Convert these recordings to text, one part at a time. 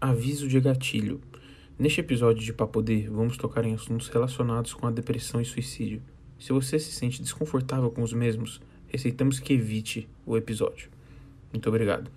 Aviso de gatilho. Neste episódio de Papoder, vamos tocar em assuntos relacionados com a depressão e suicídio. Se você se sente desconfortável com os mesmos, receitamos que evite o episódio. Muito obrigado.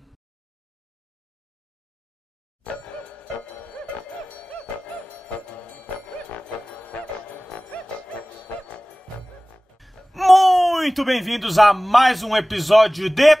Muito bem-vindos a mais um episódio de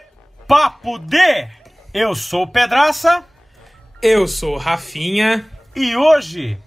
Papo D. Eu sou Pedraça Eu sou Rafinha. e hoje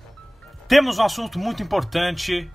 temos um assunto muito importante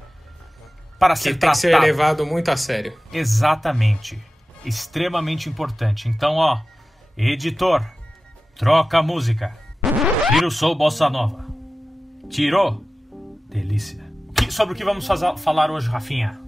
para Que ser tem que ser tratado. levado muito a sério. Exatamente. Extremamente importante. Então, ó, editor, troca a música. Tira o bossa nova. Tirou? Delícia. Que- sobre o que vamos falar hoje, Rafinha?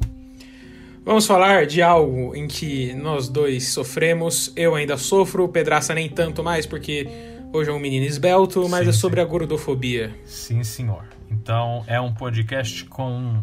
Vamos falar de algo em que nós dois sofremos. Eu ainda sofro, Pedraça nem tanto mais, porque hoje é um menino esbelto, mas Sim, é sobre a gordofobia. Sim, senhor. Então é um podcast com um,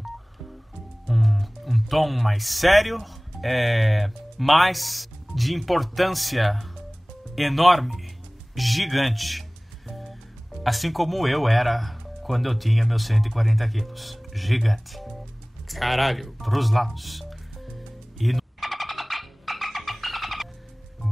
um, um tom mais sério, é, mais de importância enorme, gigante. Assim como eu era quando eu tinha meus 140 quilos. Gigante. Caralho. Pros lados.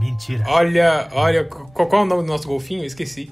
Mentira. Olha, olha, qual, qual é o nome do nosso golfinho? Eu Esqueci.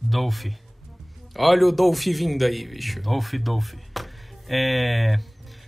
Dolph. Olha o Dolph vindo aí, bicho. Dolph, Dolph. É...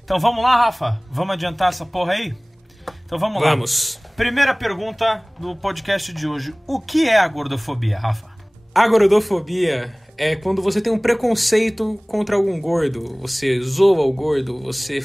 Então vamos lá, Rafa? Vamos adiantar essa porra aí? Então vamos lá. Vamos. Primeira pergunta do podcast de hoje. O que é a gordofobia, Rafa? A gordofobia é quando você tem um preconceito contra algum gordo. Você zoa o gordo, você,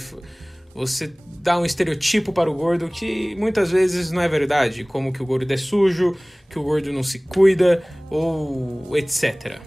você dá um estereotipo para o gordo que muitas vezes não é verdade. Como que o gordo é sujo, que o gordo não se cuida, ou etc.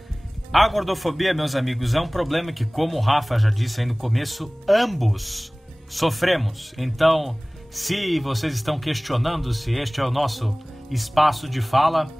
A gordofobia, meus amigos, é um problema que, como o Rafa já disse aí no começo, ambos sofremos. Então, se vocês estão questionando se este é o nosso espaço de fala,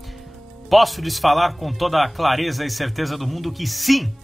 posso lhes falar com toda a clareza e certeza do mundo que sim.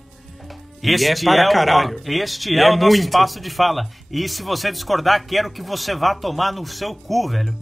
E é Este para o- caralho. este E é, é o nosso muito. espaço de fala. E se você discordar, quero que você vá tomar no seu cu, velho.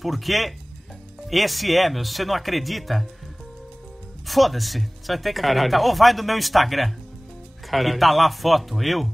Porque esse é, meu. Se você não acredita, foda-se. Você vai ter que Caralho. acreditar. Ou vai do meu Instagram. Caralho. E tá lá a foto, eu,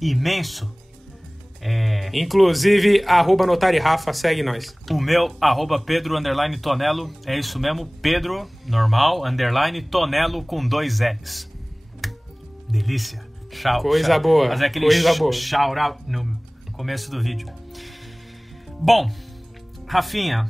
imenso. É, Inclusive, arroba Notari Rafa, segue nós. o meu, arroba Pedro, underline Tonelo, é isso mesmo, Pedro, normal, underline Tonelo com dois L's. Delícia. Shout, Coisa boa, Fazer aquele coisa boa. out no começo do vídeo. Bom, Rafinha,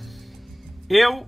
eu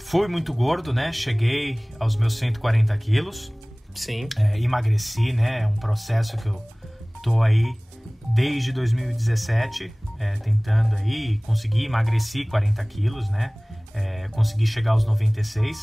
fui muito gordo, né? Cheguei aos meus 140 quilos. Sim. é, emagreci, né? É um processo que eu tô aí desde 2017 é, tentando aí conseguir emagreci 40 quilos, né? É, consegui chegar aos 96.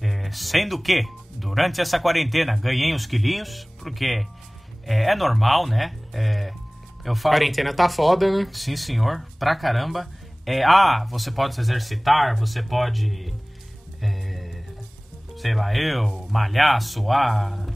É, sendo que durante essa quarentena ganhei uns quilinhos, porque é, é normal, né? É, eu falo. Quarentena tá foda, né? Sim, senhor, pra caramba. É, ah, você pode se exercitar, você pode, é, sei lá, eu, malhar, suar,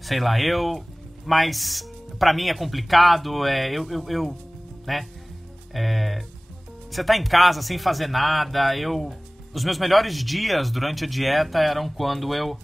sei lá, eu, mas pra mim é complicado, é, eu, eu, eu, né, é, você tá em casa sem fazer nada, eu, os meus melhores dias durante a dieta eram quando eu,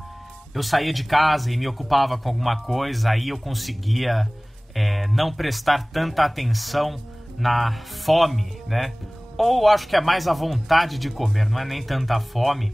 eu saía de casa e me ocupava com alguma coisa, aí eu conseguia é, não prestar tanta atenção na fome, né? Ou acho que é mais a vontade de comer, não é nem tanta fome,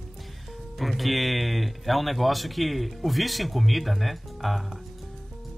porque é um negócio que o vício em comida, né? A,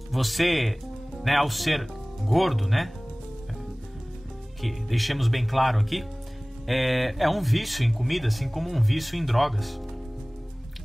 você, né, ao ser gordo, né? Que deixemos bem claro aqui, é, é um vício em comida, assim como um vício em drogas.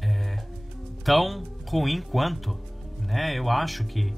É, tão ruim quanto, né? Eu acho que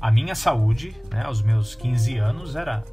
a minha saúde, né, aos meus 15 anos, era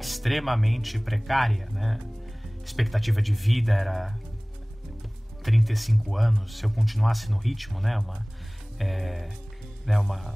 extremamente precária, né? Expectativa de vida era 35 anos. Se eu continuasse no ritmo, né, uma, é, né, uma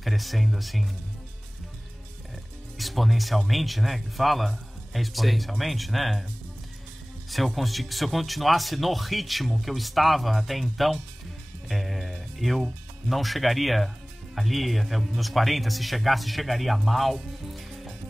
crescendo assim é, exponencialmente, né, que fala é exponencialmente, né? Se eu, se eu continuasse no ritmo que eu estava até então, é, eu não chegaria ali até meus 40, se chegasse, chegaria mal,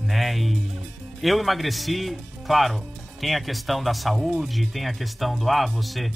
né? E eu emagreci, claro, tem a questão da saúde, tem a questão do ah, você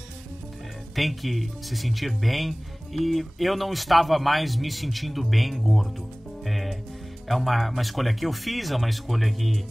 é, tem que se sentir bem e eu não estava mais me sentindo bem gordo. É, é uma, uma escolha que eu fiz, é uma escolha que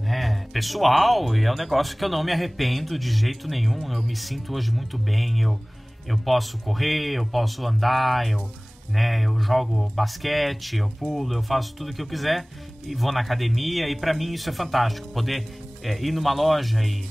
né, pessoal e é um negócio que eu não me arrependo de jeito nenhum. Eu me sinto hoje muito bem. Eu, eu posso correr, eu posso andar, eu, né, eu jogo basquete, eu pulo, eu faço tudo que eu quiser e vou na academia. E para mim isso é fantástico. Poder é, ir numa loja e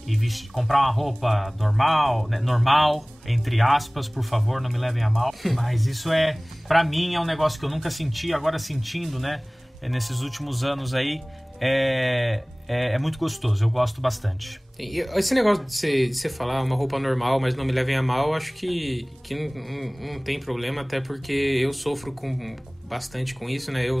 e vestir, comprar uma roupa normal, né, normal, entre aspas, por favor, não me levem a mal. Mas isso é, para mim, é um negócio que eu nunca senti, agora sentindo, né, é, nesses últimos anos aí, é, é, é muito gostoso, eu gosto bastante. Esse negócio de você, de você falar uma roupa normal, mas não me levem a mal, acho que, que não, não tem problema, até porque eu sofro com, bastante com isso, né? Eu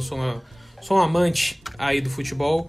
sou, uma, sou um amante aí do futebol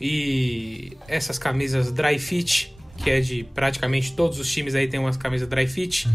e essas camisas dry fit, que é de praticamente todos os times aí tem umas camisas dry fit. Uhum.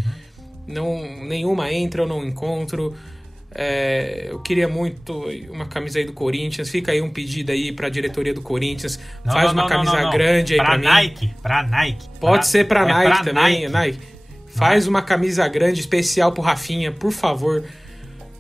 Não, nenhuma entra, eu não encontro. É, eu queria muito uma camisa aí do Corinthians. Fica aí um pedido aí pra diretoria do Corinthians. Não, Faz não, uma não, camisa grande aí pra, pra Nike, mim. Pra Nike. Pode pra, ser pra é Nike pra também. Nike. Nike. Faz uma camisa grande especial pro Rafinha, por favor.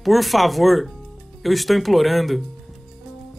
Por favor. Eu estou implorando.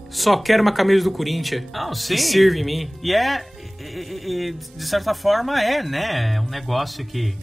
Só quero uma camisa do Corinthians. Não, sim. Que sirva em mim. E é, e, e, de certa forma, é, né? É um negócio que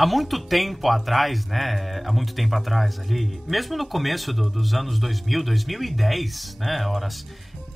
há muito tempo atrás, né? Há muito tempo atrás ali, mesmo no começo do, dos anos 2000, 2010, né? Horas,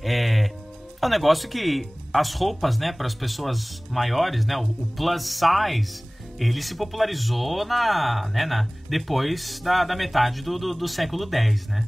é, é um negócio que as roupas, né? Para as pessoas maiores, né? O, o, plus size, ele se popularizou na, né? Na, depois da, da metade do, do, do século 10, né?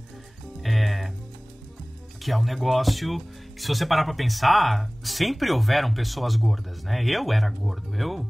É, que é um negócio que, se você parar para pensar, sempre houveram pessoas gordas, né? Eu era gordo, eu,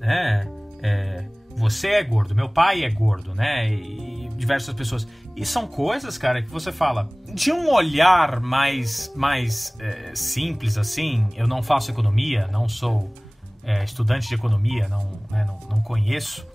né? É, você é gordo, meu pai é gordo, né? E diversas pessoas. E são coisas, cara, que você fala de um olhar mais, mais é, simples assim. Eu não faço economia, não sou é, estudante de economia, não, né, não, não conheço.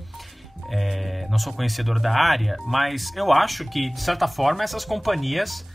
É, não sou conhecedor da área, mas eu acho que, de certa forma, essas companhias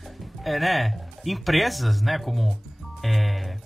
é, né, empresas, né, como é,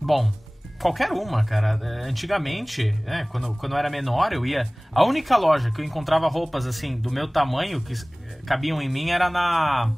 bom, qualquer uma, cara. É, antigamente, né, quando, quando eu era menor, eu ia. A única loja que eu encontrava roupas assim do meu tamanho que cabiam em mim era na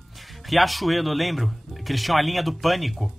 Riachuelo, eu lembro que eles tinham a linha do Pânico.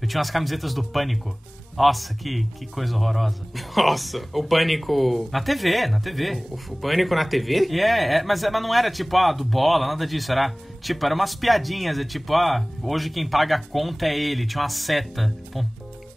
Eu tinha umas camisetas do Pânico. Nossa, que, que coisa horrorosa. Nossa, o pânico. Na TV, na TV. O, o pânico na TV? E é, é mas, mas não era tipo, ah, do bola, nada disso. Era tipo, era umas piadinhas. É tipo, ah, hoje quem paga a conta é ele. Tinha uma seta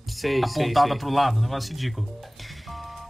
sei, apontada sei, sei. pro lado, um negócio ridículo.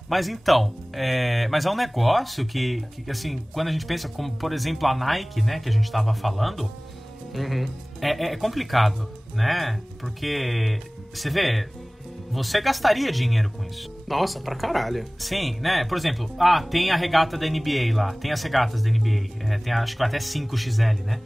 Mas então, é, mas é um negócio que, que, assim, quando a gente pensa, como por exemplo a Nike, né, que a gente tava falando, uhum. é, é complicado, né? Porque você vê, você gastaria dinheiro com isso. Nossa, pra caralho. Sim, né? Por exemplo, ah, tem a regata da NBA lá, tem as regatas da NBA, é, tem acho que até 5XL, né?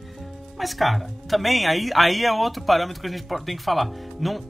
Mas, cara, também aí, aí é outro parâmetro que a gente tem que falar. Não,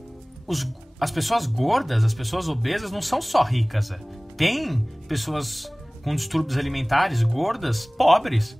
os, as pessoas gordas, as pessoas obesas não são só ricas. É. Tem pessoas com distúrbios alimentares, gordas, pobres.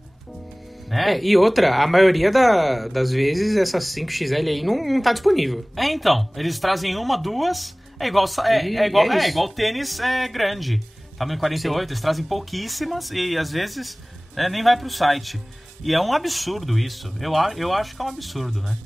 Né? É, e outra, a maioria da, das vezes essas 5XL aí não, não tá disponível. É, então. Eles trazem uma, duas. É igual, é, é igual, é, é igual tênis é grande. Tamanho 48, Sim. eles trazem pouquíssimas e às vezes né, nem vai pro site. E é um absurdo isso. Eu, eu acho que é um absurdo, né?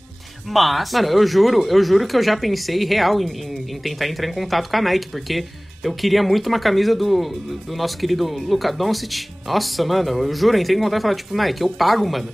Mas. Mano, eu juro, eu juro que eu já pensei real em, em, em tentar entrar em contato com a Nike, porque eu queria muito uma camisa do, do nosso querido Luca Doncic. Nossa, mano, eu juro, entrei em contato e falei, tipo, Nike, eu pago, mano.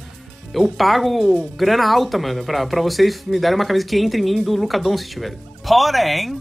Eu pago grana alta, mano, pra, pra vocês me darem uma camisa que entre em mim do Luca Doncic, velho. Porém,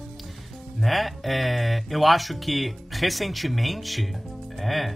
né, é, eu acho que recentemente, é,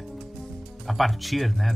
a partir, né,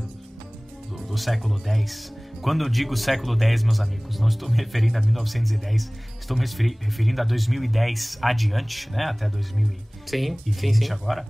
do, do, do século X, quando eu digo século X, meus amigos, não estou me referindo a 1910, estou me referindo a 2010 adiante, né, até 2020 sim, sim, sim. agora.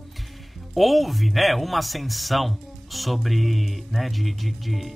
Houve, né, uma ascensão sobre, né, de, de, de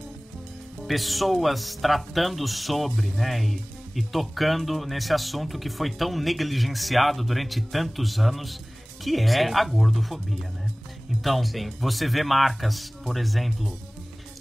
pessoas tratando sobre, né, e, e tocando nesse assunto que foi tão negligenciado durante tantos anos, que é sim. a gordofobia, né? Então, sim. você vê marcas, por exemplo,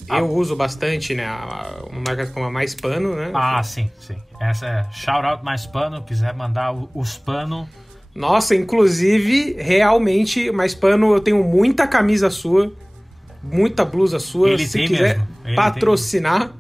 eu a... uso bastante, né? Uma marca como a Mais Pano, né? Ah, sim, sim. Essa é shout out Mais Pano. Quiser mandar os pano Nossa, inclusive, realmente, mais pano, eu tenho muita camisa sua, muita blusa sua. Ele Se quiser patrocinar,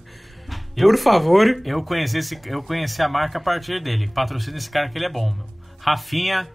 Eu- por favor. Eu conheci, esse, eu conheci a marca a partir dele. Patrocina esse cara que ele é bom, meu. Rafinha.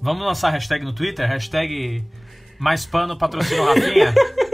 Vamos lançar a hashtag no Twitter? Hashtag mais pano patrocina o Rafinha.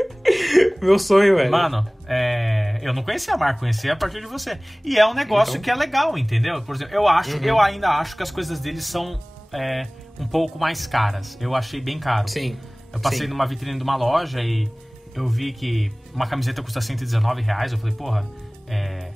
Meu sonho, velho. Mano, é, eu não conhecia a marca, conhecia a partir de você. E é um negócio Então. que é legal, entendeu? Por exemplo, eu acho, eu ainda acho que as coisas deles são é, um pouco mais caras. Eu achei bem caro. Sim. Eu passei sim. numa vitrine de uma loja e eu vi que uma camiseta custa 119 reais. Eu falei, porra, é,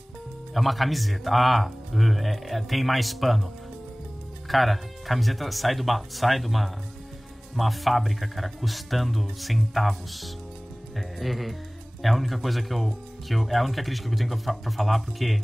é uma camiseta. Ah, uh, é- é- tem mais pano. Cara, camiseta sai de uma, sai de uma, uma fábrica, cara, custando centavos. Uhum. É a única coisa que eu, que eu. É a única crítica que eu tenho pra falar, porque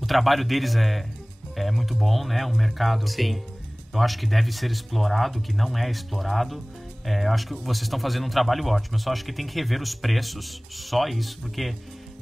o trabalho deles é, é muito bom, né? Um mercado Sim. que eu acho que deve ser explorado, que não é explorado. É, eu acho que vocês estão fazendo um trabalho ótimo. Eu só acho que tem que rever os preços, só isso, porque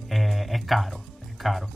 é, é caro. É caro.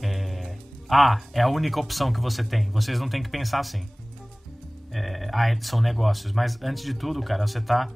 É, ah, é a única opção que você tem. Vocês não têm que pensar assim. É, ah, é- são negócios. Mas antes de tudo, cara, você tá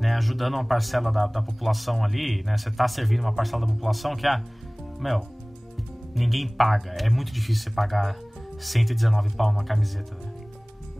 né, ajudando uma parcela da, da população ali, né? Você tá servindo uma parcela da população que, ah, meu, ninguém paga. É muito difícil você pagar 119 pau numa camiseta, né?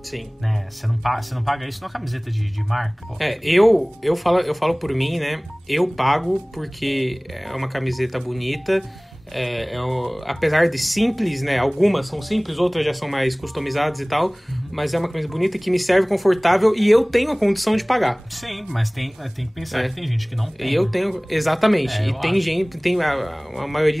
Sim. né? Você não paga, você não paga isso numa camiseta de, de marca, pô. É, eu, eu, falo, eu falo por mim, né? Eu pago porque é uma camiseta bonita. É, é o- apesar de simples, né? Algumas são simples, outras já são mais customizadas e tal. Mas é uma camisa bonita que me serve confortável e eu tenho a condição de pagar. Sim, mas tem, tem que pensar É. que tem gente que não tem. E eu né? tenho, exatamente. É, e tem acho. gente, tem a, a maioria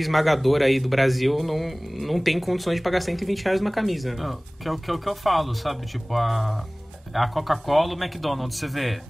esmagadora aí do Brasil não, não tem condições de pagar 120 reais uma camisa. né? Não, que é o que, é o que eu falo, sabe? Tipo, a, a Coca-Cola, o McDonald's, você vê.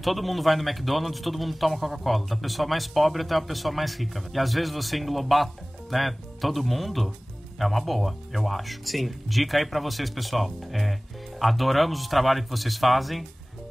Todo mundo vai no McDonald's, todo mundo toma Coca-Cola. Da pessoa mais pobre até a pessoa mais rica. E às vezes você englobar né, todo mundo é uma boa, eu acho. Sim, Dica aí pra vocês, pessoal. É, adoramos o trabalho que vocês fazem,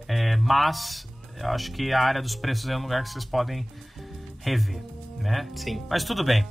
é, mas eu acho que a área dos preços é um lugar que vocês podem rever, né? sim. Mas tudo bem.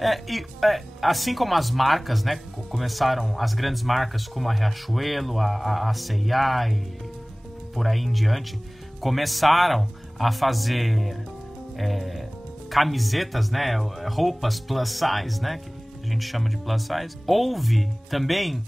É, e, é, assim como as marcas, né? co- Começaram as grandes marcas como a Riachuelo, a, a, a C&A e por aí em diante, começaram a fazer é, camisetas, né? Roupas plus size, né? Que a gente chama de plus size. Houve também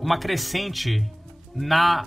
uma crescente na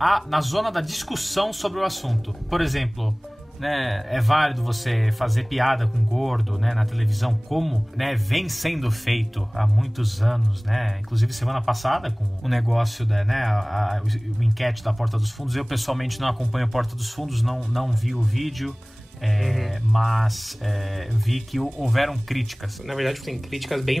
a- na zona da discussão sobre o assunto. Por exemplo, né, é válido você fazer piada com gordo né, na televisão, como né, vem sendo feito há muitos anos, né? Inclusive semana passada com o negócio da né, a, a- o, enquete da Porta dos Fundos. Eu pessoalmente não acompanho a Porta dos Fundos, não, não vi o vídeo. É, Mas é, vi que hou- houveram críticas. Na verdade, tem críticas bem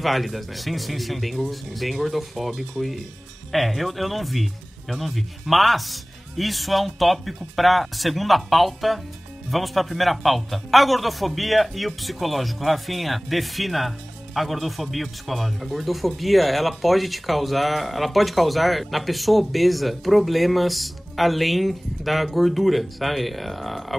válidas, né? Sim, sim, E sim. Bem, sim. bem gordofóbico e. É, eu, eu não vi. Eu não vi. Mas isso é um tópico para segunda pauta. Vamos para a primeira pauta. A gordofobia e o psicológico. Rafinha, defina a gordofobia e o psicológico. A gordofobia, ela pode te causar, ela pode causar na pessoa obesa problemas além da gordura, sabe? A, a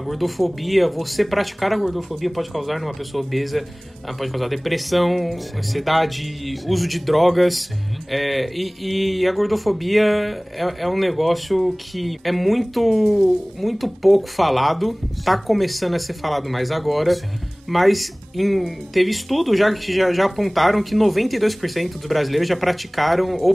gordofobia, você praticar a gordofobia pode causar numa pessoa obesa, ah, pode causar depressão, ansiedade, uso de drogas. Sim. É, e, e a gordofobia é, é um negócio que é muito, muito pouco falado, tá começando a ser falado mais agora. Sim. Mas em- teve estudos já que já, já apontaram que 92% dos brasileiros já praticaram ou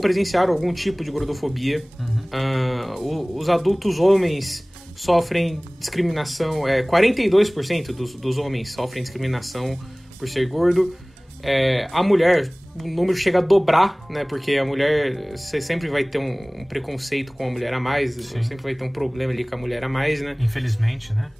presenciaram algum tipo de gordofobia. Ah, o- os adultos homens sofrem discriminação, é, 42% dos, dos homens sofrem discriminação por ser gordo. É, a mulher, o número chega a dobrar, né? Porque a mulher, você sempre vai ter um, um preconceito com a mulher a mais, sempre vai ter um problema ali com a mulher a mais, né? Infelizmente, né?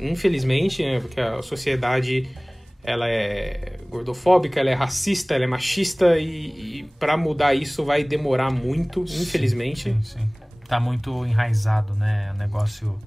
infelizmente, né, porque a sociedade ela é gordofóbica, ela é racista, ela é machista e, e para mudar isso vai demorar muito, infelizmente. Sim, sim. Tá muito enraizado, né? O negócio.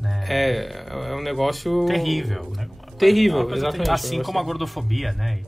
Né? É, é um negócio terrível. né? Terrível, exatamente. Assim como a gordofobia, né?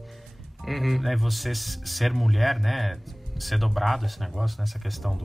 Uhum. né, você ser mulher, né, ser dobrado esse negócio, nessa questão do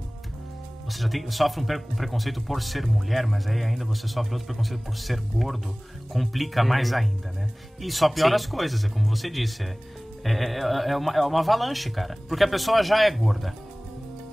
você já tem, sofre um, pre- um preconceito por ser mulher, mas aí ainda você sofre outro preconceito por ser gordo, complica mais ainda, né? E só piora Sim. as coisas, é como você disse, é, é, é- é uma, é uma avalanche, cara. Porque a pessoa já é gorda.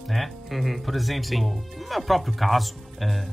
Né? Uhum. Por exemplo, Sim. no meu próprio caso, é,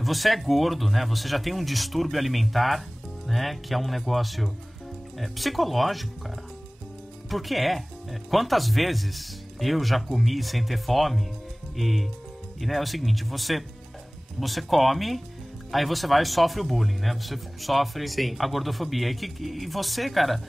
você é gordo, né? Você já tem um distúrbio alimentar, né? Que é um negócio é, psicológico, cara. Porque é. É, Quantas vezes eu já comi sem ter fome e, e né, é o seguinte, você você come, aí você vai e sofre o bullying, né? Você sofre Sim. a gordofobia. E, que, e você, cara,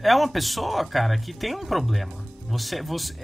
é uma pessoa, cara, que tem um problema. Você, você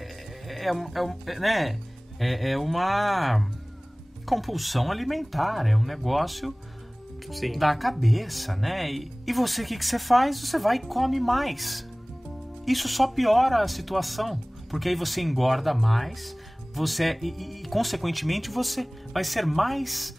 é, é, é é, né? É, é uma compulsão alimentar, é um negócio Sim. da cabeça, né? E, e você, o que, que você faz? Você vai e come mais. Isso só piora a situação, porque aí você engorda mais, você e, e- e, consequentemente você vai ser mais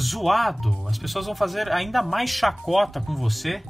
zoado. As pessoas vão fazer ainda mais chacota com você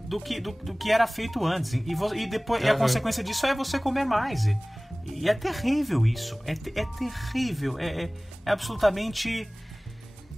do que, do, do que era feito antes. E, vo- e depois e a consequência disso é você comer mais. E, e é terrível isso. É, é terrível. É, é- é absolutamente.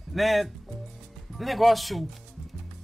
Né, negócio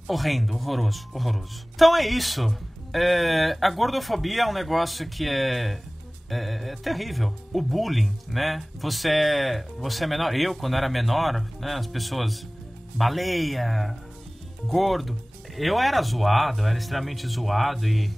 horrendo, horroroso, horroroso. Então é isso. É, a gordofobia é um negócio que é, é, é terrível. O bullying, né? Você é, você é menor. Eu, quando era menor, né, as pessoas. Baleia, gordo. Eu era zoado, eu era extremamente zoado e.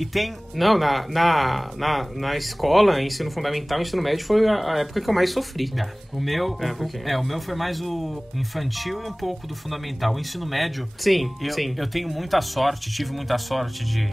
E tem. Não, na, na, na, na escola, ensino fundamental, ensino médio, foi a, a época que eu mais sofri. Ah, O meu. É, o- porque- é, o meu foi mais o infantil e um pouco do fundamental. O ensino médio. Sim, Eu, sim. eu tenho muita sorte, tive muita sorte de.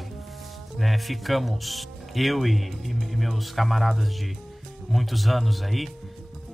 Né, ficamos, eu e, e- e meus camaradas de muitos anos aí,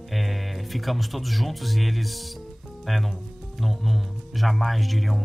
é, ficamos todos juntos e eles né, não, não, não jamais diriam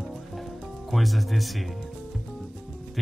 coisas desse,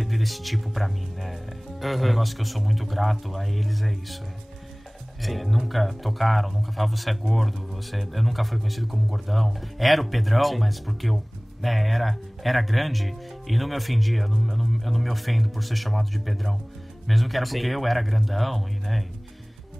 de- desse tipo pra mim, né? Um Aham. negócio que eu sou muito grato a eles é isso. é- é, nunca tocaram, nunca falaram você é gordo, você, eu nunca fui conhecido como gordão. Era o Pedrão, Sim. mas porque eu né, era, era grande e não me ofendia, eu não, eu, não, eu não me ofendo por ser chamado de Pedrão. Mesmo que era porque Sim. eu era grandão e, né,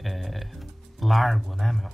e, é, largo, né, meu?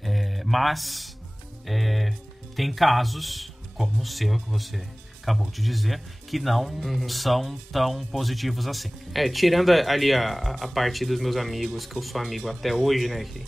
É, mas é, tem casos, como o seu, que você acabou de dizer, que não Uhum. são tão positivos assim. É, tirando ali a, a parte dos meus amigos, que eu sou amigo até hoje, né? Que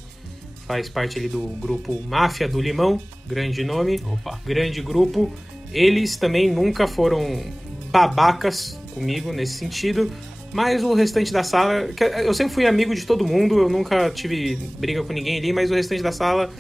faz parte ali do grupo Máfia do Limão, grande nome, Opa. grande grupo. Eles também nunca foram babacas comigo nesse sentido. Mas o restante da sala. Eu sempre fui amigo de todo mundo, eu nunca tive briga com ninguém ali, mas o restante da sala,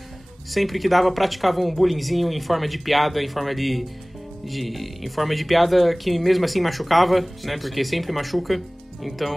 sempre que dava, praticava um bullyingzinho em forma de piada, em forma de. De em forma de piada que mesmo assim machucava, né? Porque sempre machuca. Então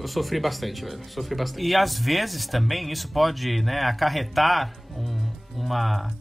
eu sofri bastante, velho. Sofri bastante. E às vezes também isso pode né, acarretar um, uma,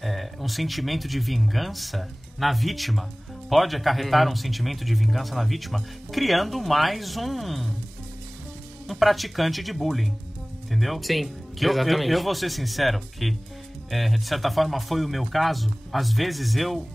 é, um sentimento de vingança na vítima. Pode acarretar Uhum. um sentimento de vingança na vítima, criando mais um, um praticante de bullying. Entendeu? Sim, Que eu, eu, exatamente. eu vou ser sincero, que é, de certa forma foi o meu caso. Às vezes eu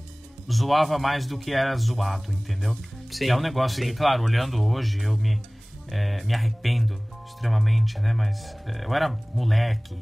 zoava mais do que era zoado, entendeu? Sim, Que é um negócio sim. que, claro, olhando hoje, eu me, é, me arrependo extremamente, né? Mas é, eu era moleque.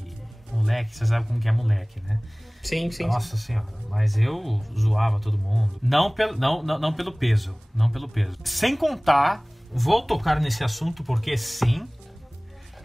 Moleque, você sabe como que é moleque, né? Sim, sim. Nossa senhora, mas eu zoava todo mundo. Não pelo, não, não, não pelo peso, não pelo peso. Sem contar, vou tocar nesse assunto porque sim,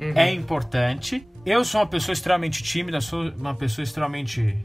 Uhum. é importante. Eu sou uma pessoa extremamente tímida, sou uma pessoa extremamente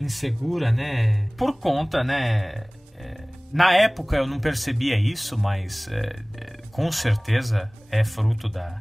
insegura, né? Por conta, né? é, na época eu não percebia isso, mas é, é, com certeza é fruto da,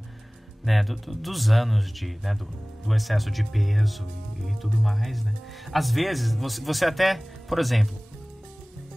né, do- do- dos anos de, né, do, do excesso de peso e, e tudo mais, né? Às vezes você, você até, por exemplo,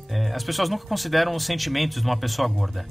é, as pessoas nunca consideram os sentimentos de uma pessoa gorda.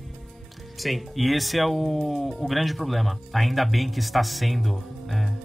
Sim. E esse é o, o grande problema. Ainda bem que está sendo né,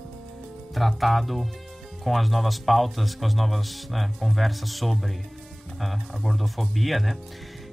tratado com as novas pautas, com as novas né, conversas sobre a, a gordofobia, né?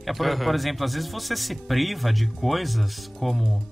É por, Aham. por exemplo, às vezes você se priva de coisas como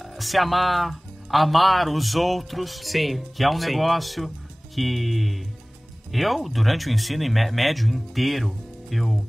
ah, se amar, amar os outros, Sim. que é um sim. negócio que eu, durante o ensino mé- médio inteiro, eu,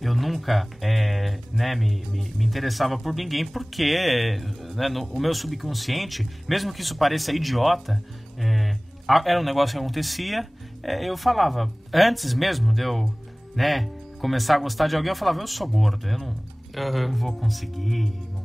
eu nunca é, né, me, me, me interessava por ninguém, porque né, no, o meu subconsciente, mesmo que isso pareça idiota, é, era um negócio que acontecia, é, eu falava, antes mesmo de eu né, começar a gostar de alguém, eu falava, eu sou gordo, eu não, Aham. não vou conseguir, não...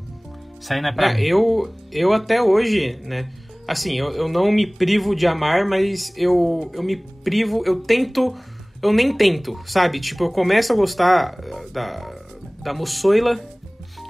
isso aí não é pra É, mim. eu, eu até hoje, né? Assim, eu, eu não me privo de amar, mas eu, eu me privo, eu tento. Eu nem tento, sabe? Tipo, eu começo a gostar da, da moçoila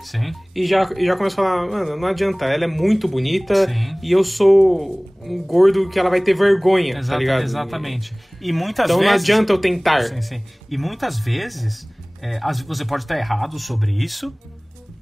Sim. e já, e já começo a falar, mano, não adianta, ela é muito bonita Sim. e eu sou um gordo que ela vai ter vergonha, tá ligado? exatamente. E muitas Então não vezes. adianta eu tentar. Sim, sim. E muitas vezes, é, você pode estar errado sobre isso,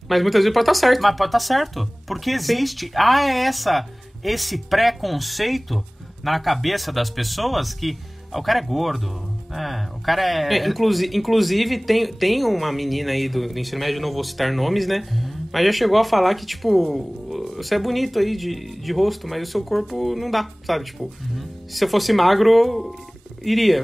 Mas muitas vezes pode estar certo. mas pode estar certo. Porque existe. Ah, é essa, esse preconceito na cabeça das pessoas que ah, o cara é gordo, né? o cara é. É, inclusi- inclusive, tem, tem uma menina aí do, do ensino médio, não vou citar nomes, né? Uhum. Mas já chegou a falar que, tipo, você é bonito aí de, de rosto, mas o seu corpo não dá, sabe? Tipo, Uhum. se eu fosse magro, iria,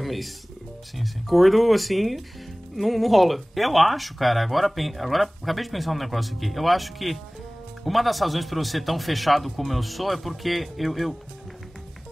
mas Sim, sim. gordo, assim, não, não rola. Eu acho, cara, agora, agora acabei de pensar um negócio aqui. Eu acho que uma das razões para eu ser tão fechado como eu sou é porque eu, eu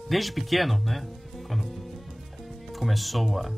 desde pequeno, né, quando começou a,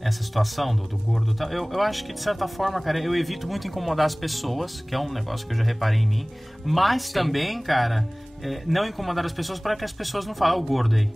essa situação do, do gordo e tal, eu, eu acho que de certa forma, cara, eu evito muito incomodar as pessoas, que é um negócio que eu já reparei em mim, mas também, cara, é, não incomodar as pessoas para que as pessoas não falem, ó o gordo aí.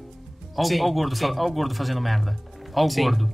Ó, Sim, ó o gordo, sim. ó o gordo fazendo merda. Ó o Sim. gordo.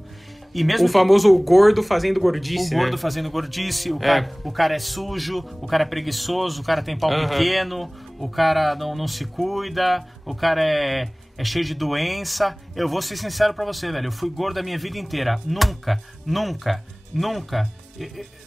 E mesmo O famoso gordo fazendo gordice, o gordo né? fazendo gordice, o, É. cara, o cara é sujo, o cara é preguiçoso, o cara tem pau Aham. pequeno, o cara não, não se cuida, o cara é, é cheio de doença. Eu vou ser sincero pra você, velho. Eu fui gordo a minha vida inteira. Nunca, nunca, nunca,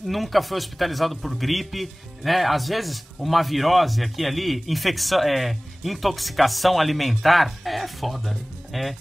nunca fui hospitalizado por gripe, né? Às vezes uma virose aqui ali, infecção, é, intoxicação alimentar, é foda. É,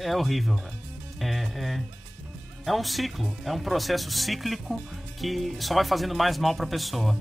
é horrível, velho. É, é, é um ciclo, é um processo cíclico que só vai fazendo mais mal pra pessoa.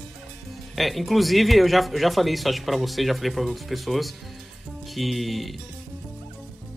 É, inclusive, eu já, eu já falei isso, acho pra você, já falei pra outras pessoas, que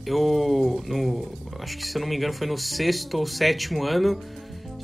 eu, no, acho que se eu não me engano foi no sexto ou sétimo ano,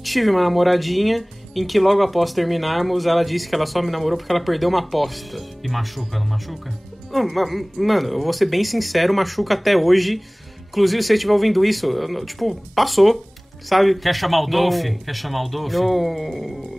tive uma namoradinha em que logo após terminarmos, ela disse que ela só me namorou porque ela perdeu uma aposta. E machuca, não machuca? Não, Mano, eu vou ser bem sincero, machuca até hoje. Inclusive, se você estiver ouvindo isso, eu tipo, passou, sabe? Quer chamar o Dolph? Quer chamar o Dolph? Não,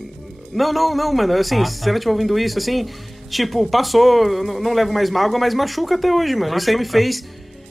não, não, não, mano. Assim, Ah, tá. se ela estiver ouvindo isso, assim, tipo, passou, não, não levo mais mágoa, mas machuca até hoje, mano. Isso aí me Machuca. fez.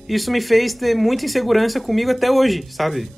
Isso me fez ter muita insegurança comigo até hoje, sabe?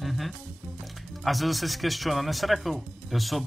Às vezes você se questiona, né? Será que eu, eu sou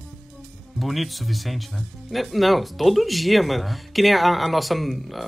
bonito o suficiente, né? Né? Não, todo dia, mano. É. Que nem a, a nossa.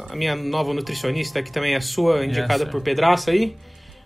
A minha nova nutricionista, que também é sua, indicada Yes, é. por Pedraça aí.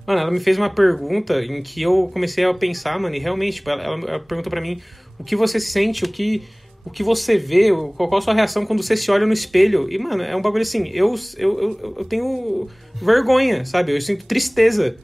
Mano, ela me fez uma pergunta em que eu comecei a pensar, mano, e realmente, tipo, ela, ela- perguntou pra mim o que você sente, o que. O que você vê, qual, a sua reação quando você se olha no espelho. E, mano, é um bagulho assim, eu, eu, eu, eu tenho vergonha, sabe? Eu sinto tristeza.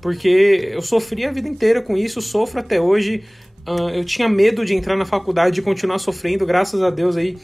Porque eu sofri a vida inteira com isso, sofro até hoje. Ah, eu tinha medo de entrar na faculdade e continuar sofrendo. Graças a Deus aí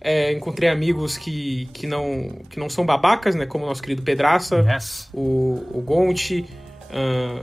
é, encontrei amigos que, que, não, que não são babacas, né? Como o nosso querido Pedraça, Yes. o, o Gonte ah,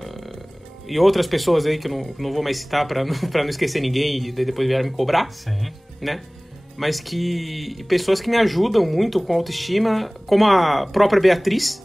e outras pessoas aí que eu não, não vou mais citar pra não, pra não esquecer ninguém e depois vieram me cobrar Sim. né? Mas que pessoas que me ajudam muito com a autoestima, como a própria Beatriz,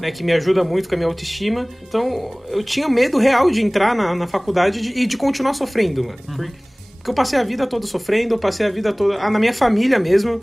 né? Que me ajuda muito com a minha autoestima. Então, eu tinha medo real de entrar na, na faculdade de- e de continuar sofrendo, mano. Porque, porque eu passei a vida toda sofrendo, eu passei a vida toda... Ah, na minha família mesmo,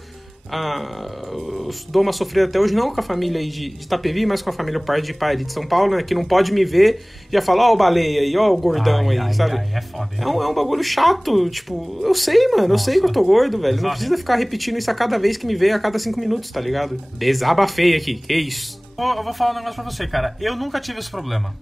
eu dou uma sofrida até hoje, não com a família aí de, de Itapevi, mas com a família pai de pai de São Paulo, né? Que não pode me ver e já fala, ó o baleia aí, ó o gordão Ai, aí, ai, sabe? ai, é foda. É um, é um bagulho chato, tipo, eu sei, mano, eu sei que eu tô gordo, velho. Não Exato. precisa ficar repetindo isso a cada vez que me vê, a cada cinco minutos, tá ligado? Desabafei aqui, que isso? Eu vou falar um negócio pra você, cara. Eu nunca tive esse problema.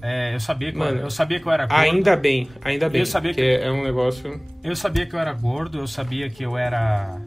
É, eu sabia que eu, Mano, eu sabia que eu era gordo. Ainda bem, ainda bem. Eu sabia que que- é um negócio. Eu sabia que eu era gordo, eu sabia que eu era.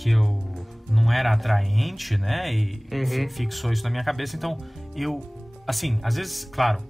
Que eu não era atraente, né? E Uhum. fi- fixou isso na minha cabeça. Então, eu. Assim, às vezes, claro,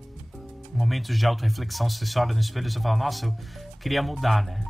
momentos de autorreflexão, você se olha no espelho e você fala, nossa, eu queria mudar, né?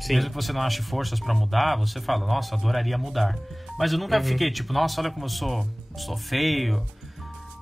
Sim. Mesmo que você não ache forças pra mudar, você fala, nossa, adoraria mudar. Mas eu nunca Uhum. fiquei tipo, nossa, olha como eu sou, sou feio.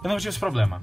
Eu não tive esse problema.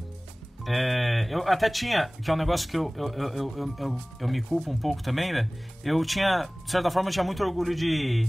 É, eu até tinha, que é um negócio que eu, eu, eu, eu, eu, eu- eu me culpo um pouco também, né? Eu tinha, de certa forma, eu tinha muito orgulho de,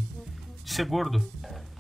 de ser gordo.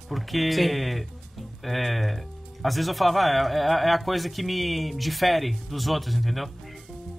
Porque é, às vezes eu falava, ah, é, é a coisa que me difere dos outros, entendeu?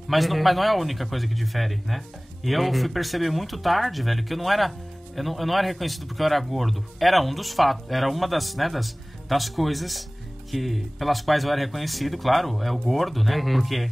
Mas, não, mas não é a única coisa que difere, né? E eu fui perceber muito tarde, velho, que eu não era. Eu não, eu não era reconhecido porque eu era gordo. Era um dos fatos, era uma das, né, das, das coisas que pelas quais eu era reconhecido, claro, é o gordo, né? Uhum. Porque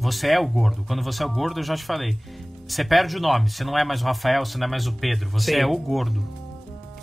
você é o gordo. Quando você é o gordo, eu já te falei. Você perde o nome. Você não é mais o Rafael, você não é mais o Pedro. Você Sim. é o gordo.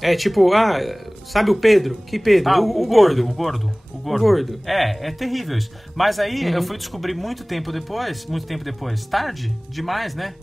É tipo, ah, sabe o Pedro? Que Pedro? Ah, o, o gordo. O gordo. O gordo. gordo. É, é terrível isso. Mas aí Uhum. eu fui descobrir muito tempo depois, muito tempo depois, tarde demais, né?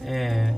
É,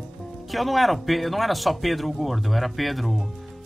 que eu não era o Pe- eu não era só Pedro o gordo, eu era Pedro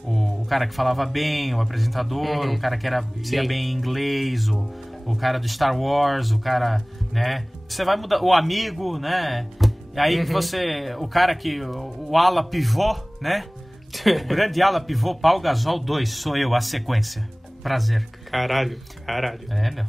o, o cara que falava bem, o apresentador, Uhum. o cara que era ia Sim. bem em inglês, o, o cara do Star Wars, o cara, né? Você vai mudar o amigo, né? E aí Uhum. você, o cara que o, o ala pivô, né? Grande ala pivô Pau Gasol 2, sou eu, a sequência. Prazer. caralho, caralho. É, meu.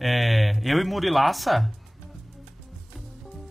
É, eu e Murilaça.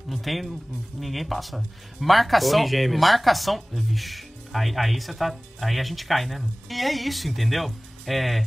Não tem. Ninguém passa. Marcação. Marcação. Vixe. Aí, aí você tá. Aí a gente cai, né, meu? E é isso, entendeu? É.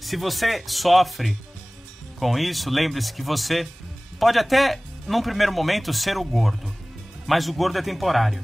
Se você sofre com isso, lembre-se que você pode até, num primeiro momento, ser o gordo. Mas o gordo é temporário.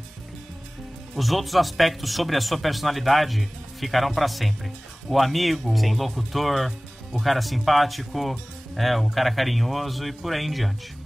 Os outros aspectos sobre a sua personalidade ficarão para sempre. O amigo, Sim. o locutor, o cara simpático, é, o cara carinhoso e por aí em diante.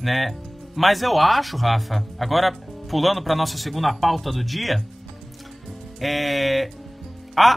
Né? Mas eu acho, Rafa, agora pulando para nossa segunda pauta do dia, é,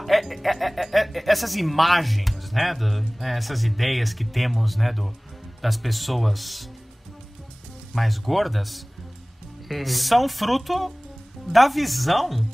é- é- essas imagens, né, do- né, essas ideias que temos, né, do, das pessoas mais gordas, Uhum. são fruto da visão,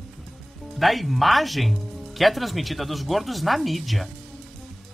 da imagem que é transmitida dos gordos na mídia.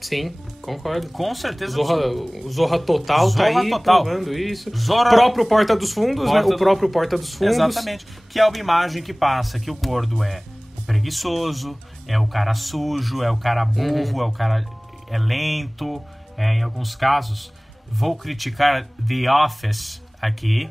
Sim, concordo. Com certeza. Zorra, o Zorra Total tá Zorra aí Total. provando isso. Zorra- O próprio Porta dos Fundos, Porta né? O próprio Porta dos Fundos. Exatamente. Que é uma imagem que passa que o gordo é o preguiçoso, é o cara sujo, é o cara burro, é o cara é lento. é, em alguns casos, vou criticar The Office aqui,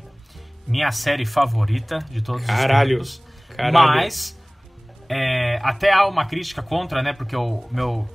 minha série favorita de todos Caralho. os tempos. Caralho. Mas é, até há uma crítica contra, né? Porque o meu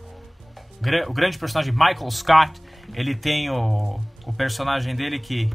o grande personagem Michael Scott, ele tem o, o personagem dele que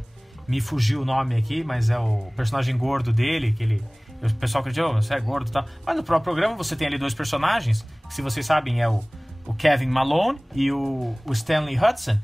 me fugiu o nome aqui, mas é o personagem gordo dele, que ele o pessoal critica, oh, você é gordo e tal. Mas no próprio programa você tem ali dois personagens, que se vocês sabem é o, o Kevin Malone e o, o Stanley Hudson,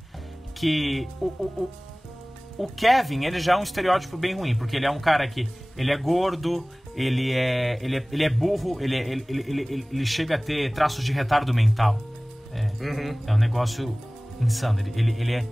que o, o, o, Kevin, ele já é um estereótipo bem ruim, porque ele é um cara que ele é gordo, ele é, ele é, ele é burro, ele, é- ele, ele, ele, chega a ter traços de retardo mental. É, Uhum. é um negócio insano. Ele, ele, ele é,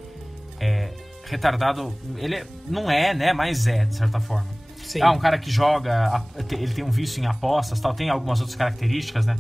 é retardado. Ele é- não é, né? Mas é, de certa forma. Sim. Ah, um cara que joga. Ele tem um vício em apostas tal. Tem algumas outras características, né?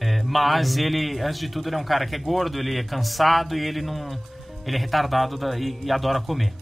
É, mas ele, antes de tudo, ele é um cara que é gordo, ele é cansado e ele não. Ele é retardado da- e, e adora comer.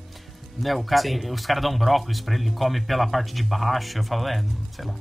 Né, o cara, os caras dão brócolis pra ele, ele come pela parte de baixo. Eu falo, é, sei lá.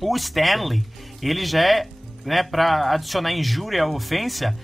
O Stanley, ele já é, né, pra adicionar injúria ou ofensa,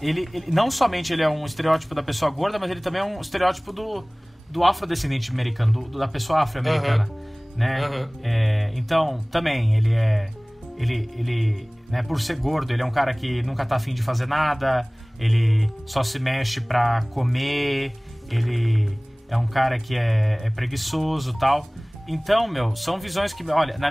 ele, ele- não somente ele é um estereótipo da pessoa gorda, mas ele também é um estereótipo do, do afrodescendente americano, do, do- da pessoa afro-americana, né? Aham. É, então, também, ele é... Ele, ele né, por ser gordo, ele é um cara que nunca tá afim de fazer nada, ele só se mexe pra comer, ele é um cara que é, é preguiçoso tal. Então, meu, são visões que, olha, na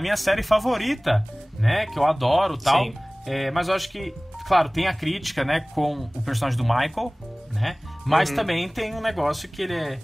minha série favorita, né, que eu adoro tal, Sim. é, mas eu acho que, claro, tem a crítica, né, com o personagem do Michael, né, mas Uhum. também tem um negócio que ele é,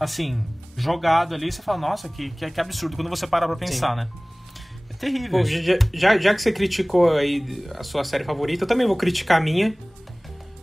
assim, jogado ali, você fala, nossa, que, que, que absurdo, quando você para pra pensar, né. É terrível. Isso. já, já, já que você criticou aí a sua série favorita, eu também vou criticar a minha.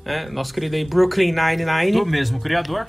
Né? Nosso querido aí Brooklyn Do Nine-Nine. mesmo criador.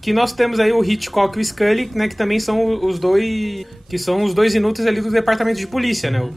Que nós temos aí o Hitchcock e o Scully, né? Que também são os dois. Que são os dois inúteis ali do departamento de polícia, né? O,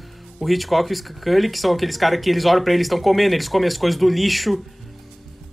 o Hitchcock e o Scully, que são aqueles caras que eles olham pra eles estão comendo, eles comem as coisas do lixo.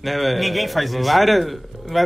Né? Ninguém faz isso. Várias,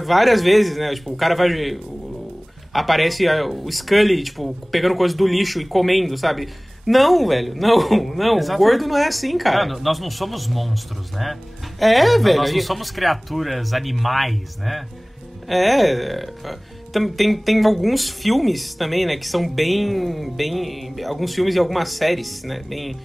várias vezes, né? Tipo, o cara vai. o- aparece a- o Scully, tipo, pegando coisas do lixo e comendo, sabe? Não, velho, não, não. Exato. O gordo não é assim, cara. Mano, nós não somos monstros, né? É, velho. Nós não somos criaturas animais, né? É. Tem, tem alguns filmes também, né? Que são bem. bem alguns filmes e algumas séries, né? Bem,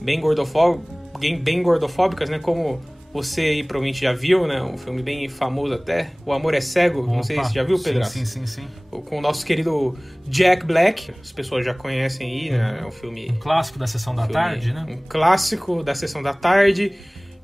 bem, gordofó- bem, bem gordofóbicas, né? Como você aí provavelmente já viu, né? Um filme bem famoso até. O Amor é Cego. Não sei se você já viu, Pedro. Sim, sim, sim, sim. Com o nosso querido Jack Black. As pessoas já conhecem aí, né? É um filme. Um clássico da sessão da filme, tarde, né? Um clássico da sessão da tarde.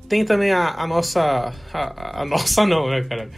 Tem também a, a nossa. A, a, nossa, não, né, cara?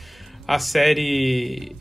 A série.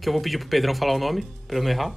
Que eu vou pedir pro Pedrão falar o nome, pra eu não errar.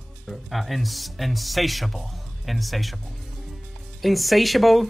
Ah, Ins Insatiable. Insatiable. Insatiable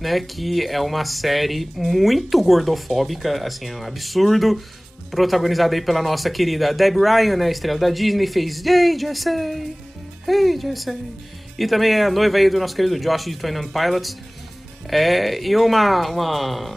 né? Que é uma série muito gordofóbica, assim, é um absurdo. Protagonizada aí pela nossa querida Deb Ryan, né? Estrela da Disney, fez Hey Jesse, Hey Jesse. E também é a noiva aí do nosso querido Josh de Twin Pilots. É, e uma, uma,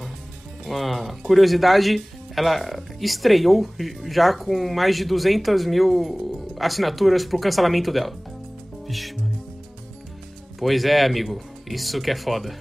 uma curiosidade, ela estreou já com mais de 200 mil assinaturas pro cancelamento dela. Vixe, mano. Pois é, amigo. Isso que é foda.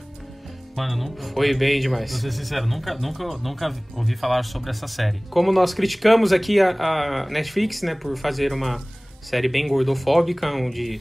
Mano, nunca. Foi bem demais. Vou ser sincero, nunca, nunca, nunca ouvi falar sobre essa série. Como nós criticamos aqui a, a Netflix, né, por fazer uma série bem gordofóbica, onde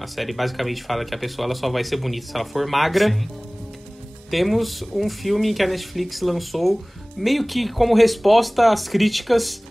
a série basicamente fala que a pessoa ela só vai ser bonita se ela for magra. Sim. Temos um filme que a Netflix lançou meio que como resposta às críticas,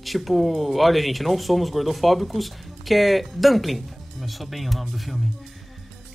tipo, olha gente, não somos gordofóbicos, que é Dumpling. Começou bem o nome do filme.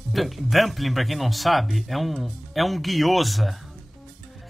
Dumpling. Dumpling, pra quem não sabe, é um, é um gyoza.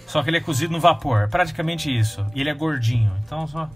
Só que ele é cozido no vapor. É praticamente isso. E ele é gordinho. Então, só,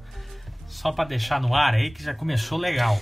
só pra deixar no ar aí que já começou legal.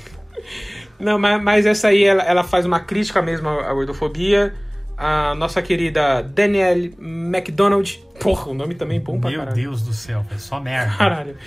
Não, mas, mas essa aí, ela, ela faz uma crítica mesmo à gordofobia. A nossa querida Danielle McDonald. Porra, o nome também é bom pra Meu caralho. Deus do céu, é só merda. Caralho.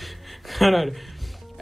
Caralho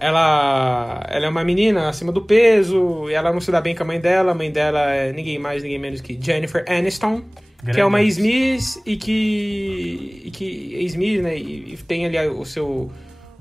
ela, ela é uma menina acima do peso, e ela não se dá bem com a mãe dela. A mãe dela é ninguém mais, ninguém menos que Jennifer Aniston, Grande. que é uma ex-miss e que, e que ex-miss, né, e, e, tem ali o seu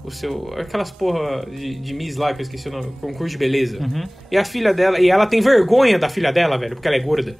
o seu aquelas porra de, de Miss lá que eu esqueci o nome, concurso de beleza. Uhum. E a filha dela, e ela tem vergonha da filha dela, velho, porque ela é gorda.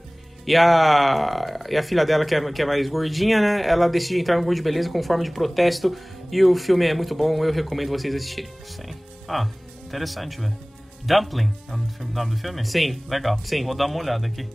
E a, e a filha dela, que é, que é mais gordinha, né? Ela decide entrar no concurso de beleza com forma de protesto. E o filme é muito bom, eu recomendo vocês assistirem. Sim. Ah, interessante, velho. Dumpling, é o nome do filme? Sim. Legal. Sim. Vou dar uma olhada aqui.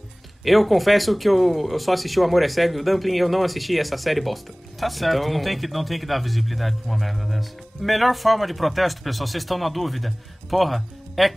Eu confesso que eu, eu só assisti o Amor é Cego e o Dumpling eu não assisti essa série bosta. Tá certo, então... não, tem que, não tem que dar visibilidade pra uma merda dessa. Melhor forma de protesto, pessoal, vocês estão na dúvida. Porra,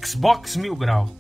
Xbox Mil Grau.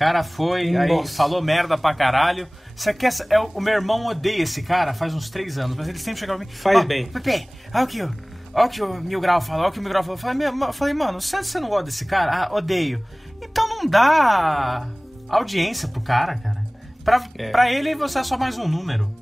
O cara foi, Nossa. aí falou merda pra caralho. Você quer. É, o meu irmão odeia esse cara faz uns três anos, mas ele sempre chega pra mim. Faz oh, bem. Pepe, olha aqui, Olha o que o Mil Grau falou, olha o que o Mil Grau falou. Eu falei, mano, você não gosta desse cara, ah, odeio. Então não dá audiência pro cara, cara. Pra, é. pra ele, você é só mais um número.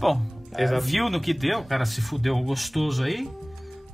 Bom, é, viu no que deu, o cara se fudeu gostoso aí.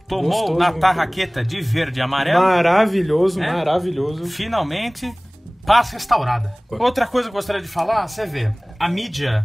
Tomou gostoso, na tarraqueta de verde e amarelo. Maravilhoso, é. maravilhoso. Finalmente, paz restaurada. Outra coisa que eu gostaria de falar, você vê, a mídia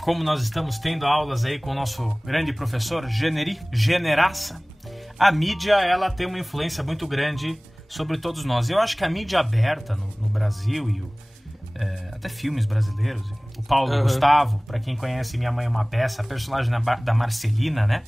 como nós estamos tendo aulas aí com o nosso grande professor Generi, Generaça, a mídia ela tem uma influência muito grande sobre todos nós. Eu acho que a mídia aberta no, no Brasil e o, é, até filmes brasileiros, o Paulo uhum. Gustavo, para quem conhece Minha Mãe é uma Peça, a personagem da, da Marcelina, né?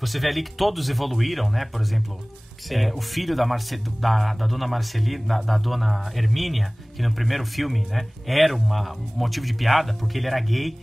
Você vê ali que todos evoluíram, né? Por exemplo, é, o filho da, Marce, da, da dona Marcelina, da, da, dona Hermínia, que no primeiro filme, né, era uma, um motivo de piada, porque ele era gay,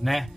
né?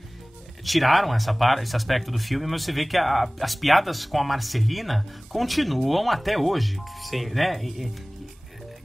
tiraram essa parte, esse aspecto do filme, mas você vê que a, as piadas com a Marcelina continuam até hoje. Sim. Né? E, e,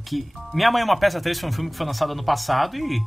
que Minha Mãe é uma Peça 3 foi um filme que foi lançado ano passado e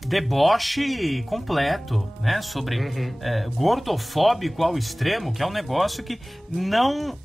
deboche completo, né? Sobre uhum. é, gordofóbico ao extremo, que é um negócio que não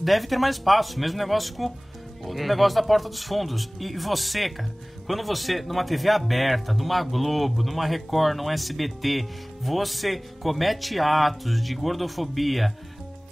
deve ter mais espaço. Mesmo negócio com o uhum. negócio da porta dos fundos. E você, cara quando você, numa TV aberta, numa Globo, numa Record, num SBT, você comete atos de gordofobia,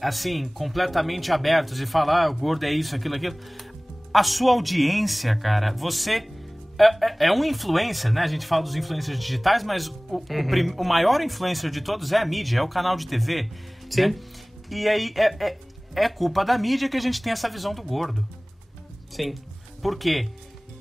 assim, completamente abertos e fala, ah, o gordo é isso, aquilo, aquilo, a sua audiência, cara, você é, é, é um influencer, né? A gente fala dos influencers digitais, mas o, uhum. o, o, maior influencer de todos é a mídia, é o canal de TV. Sim. Né? E aí é, é, é culpa da mídia que a gente tem essa visão do gordo. Sim. Por quê?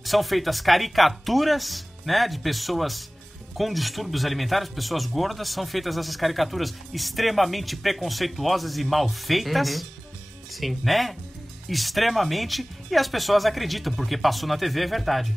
são feitas caricaturas, né, de pessoas com distúrbios alimentares, pessoas gordas, são feitas essas caricaturas extremamente preconceituosas e mal feitas. Uhum. Sim. Né? Extremamente. E as pessoas acreditam, porque passou na TV, é verdade.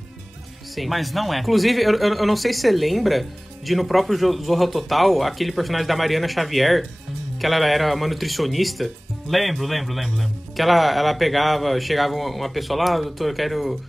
Sim. Mas não é. Inclusive, eu, eu não sei se você lembra de no próprio Zorra Total, aquele personagem da Mariana Xavier, que ela era uma nutricionista. Lembro, lembro, lembro, lembro. Que ela, ela pegava, chegava uma, uma pessoa lá, doutor, eu quero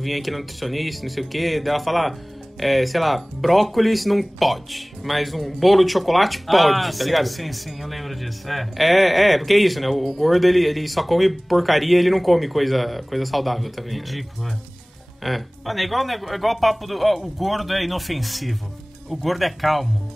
vir aqui na nutricionista, não sei o quê. Daí ela fala, é, sei lá, brócolis não pode, mas um bolo de chocolate pode, ah, tá sim, ligado? Sim, sim, eu lembro disso. É. É, é, porque é isso, né? O, o gordo, ele, ele só come porcaria, ele não come coisa, coisa saudável também. né? Ridículo, é. É. Mano, é igual, é igual o papo do. ó, o gordo é inofensivo. O gordo é calmo.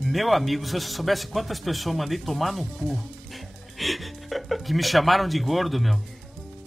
Meu amigo, se eu soubesse quantas pessoas eu mandei tomar no cu que me chamaram de gordo, meu.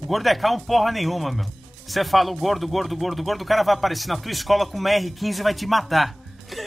O gordo é calmo porra nenhuma, meu. Você fala o gordo, gordo, gordo, gordo, o cara vai aparecer na tua escola com uma R15 e vai te matar.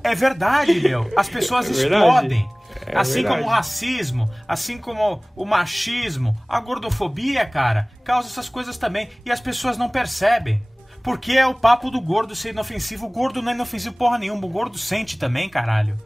É verdade, meu. As pessoas É explodem. É assim verdade. como o racismo, assim como o machismo, a gordofobia, cara, causa essas coisas também. E as pessoas não percebem. Porque é o papo do gordo ser inofensivo. O gordo não é inofensivo porra nenhuma. O gordo sente também, caralho.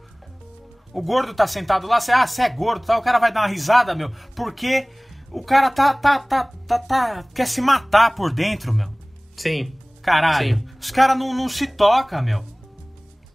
O gordo tá sentado lá, você, ah, você é gordo, tá? O cara vai dar uma risada, meu. Porque o cara tá, tá, tá, tá, tá, quer se matar por dentro, meu. Sim, Caralho. Sim. Os caras não, não se tocam, meu.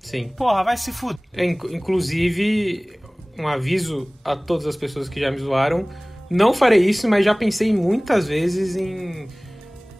sim. Porra, vai se fuder. Inc- Inclusive, um aviso a todas as pessoas que já me zoaram. Não farei isso, mas já pensei muitas vezes em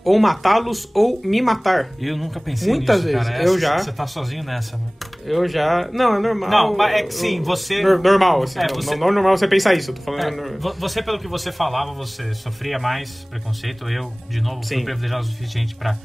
ou matá-los ou me matar. Eu nunca pensei Muitas nisso, vezes, cara. eu Essa- já. Você tá sozinho nessa, mano. Eu já. Não, é normal. Não, mas é que sim, você- Nor- Normal, assim. É, você- não é normal você pensar isso. Eu tô falando. É, você, pelo que você falava, você sofria mais preconceito. Eu, de novo, fui Sim. privilegiado o suficiente pra,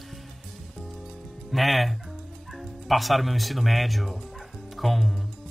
né, passar o meu ensino médio com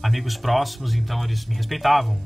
amigos próximos, então eles me respeitavam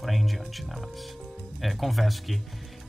por aí em diante, né? Mas é, confesso que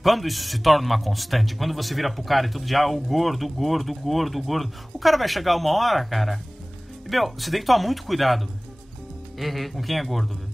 quando isso se torna uma constante, quando você vira pro cara e todo dia, ah, o gordo, o gordo, o gordo, o gordo, o cara vai chegar uma hora, cara. E, meu, você tem que tomar muito cuidado Uhum. com quem é gordo, velho.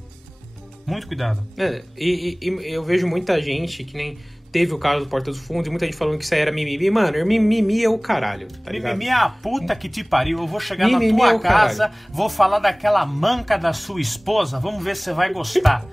Muito cuidado. É, e, e- e eu vejo muita gente que nem teve o caso do Porta dos Fundos e muita gente falando que isso aí era mimimi. Mano, mimimi é o caralho, tá? Mimimi é a puta que te pariu. Eu vou chegar Mimimi na é tua caralho. casa, vou falar daquela manca da sua esposa. Vamos ver se você vai gostar.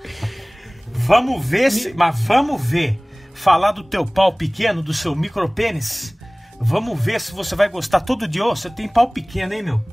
vamos ver se. Mas vamos ver. Falar do teu pau pequeno, do seu micropênis. Vamos ver se você vai gostar todo dia. Ô, você tem pau pequeno, hein, meu?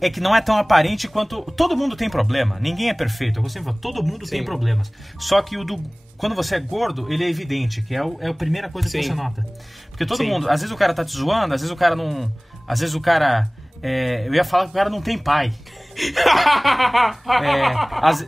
É que não é tão aparente quanto. Todo mundo tem problema. Ninguém é perfeito. Eu sempre falo, todo mundo tem Sim. problemas. Só que o do. Quando você é gordo, ele é evidente, que é, o, é a primeira coisa que Sim. você nota. Porque todo Sim. mundo. Às vezes o cara tá te zoando, às vezes o cara não. Às vezes o cara. é, eu ia falar que o cara não tem pai. É, às,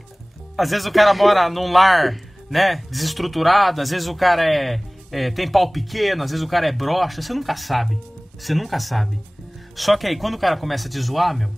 às vezes o cara mora num lar, né, desestruturado, às vezes o cara é, é, tem pau pequeno, às vezes o cara é broxa, você nunca sabe. Você nunca sabe. Só que aí quando o cara começa a te zoar, meu,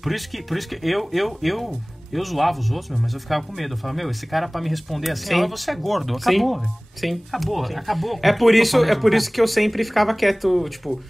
por isso que, por isso que eu, eu, eu, eu zoava os outros, meu, mas eu ficava com medo. Eu falava, meu, esse cara pra me responder assim, Sim. ah, você é gordo, acabou, velho. Sim. Acabou, acabou. É por isso, é por isso que eu sempre ficava quieto, tipo,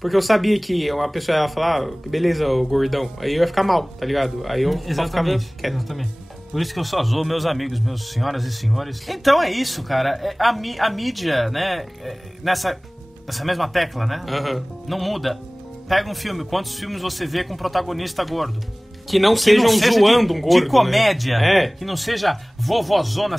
porque eu sabia que uma pessoa ia falar, ah, beleza, o gordão, aí eu ia ficar mal, tá ligado? Aí eu só ficava Exatamente, quieto. exatamente. Por isso que eu só zoo meus amigos, meus senhoras e senhores. Então é isso, cara. É, A, mí- a mídia, né, é, nessa, nessa mesma tecla, né? Aham. Não muda. Pega um filme, quantos filmes você vê com protagonista gordo? Que não Que sejam não seja zoando de, um gordo. De comédia. Né? É. Que não seja Vovozona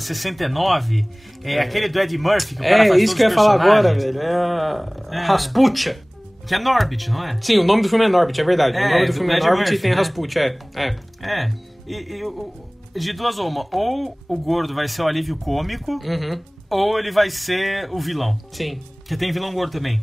69. É, É. aquele do Ed Murphy que o cara É, faz isso que eu ia falar agora, velho. É a É. Rasputia. Que é Norbit, não é? Sim, o nome do filme é Norbit, é verdade. É, o nome do do filme é Ed Norbit e Murphy, tem né? Rasputia, é. é. É. E, e o- de duas uma. Ou o gordo vai ser o alívio cômico, Uhum. ou ele vai ser o vilão. Sim. Que tem vilão gordo também.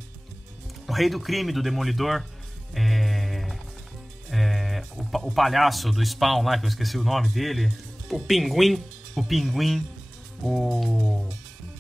O rei do crime do Demolidor. É. é, o, o palhaço do Spawn lá, que eu esqueci o nome dele. O Pinguim. O Pinguim. O.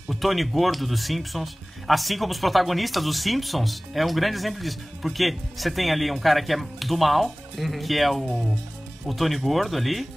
O Tony Gordo dos Simpsons. Assim como os protagonistas dos Simpsons, é um grande exemplo disso. Porque você tem ali um cara que é do mal, Uhum. que é o, o Tony Gordo ali,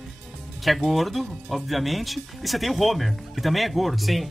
que é gordo, obviamente. E você tem o Homer, que também é gordo. Sim.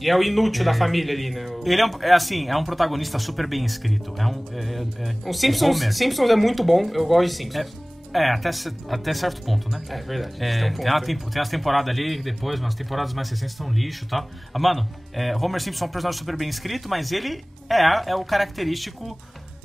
E é o inútil da família ali, né? O, Ele é, um- é assim, é um protagonista super bem escrito. É um. É, é- o Simpsons, Homer. Simpsons é muito bom, eu gosto de Simpsons. É, é, até, até certo ponto, né? É, verdade. É, Tem um tem, uma ponto. tempo- tem umas temporadas ali depois, mas as temporadas mais recentes estão lixo e tal. Ah, mano, é, Homer Simpson é um personagem super bem escrito, mas ele é, é o característico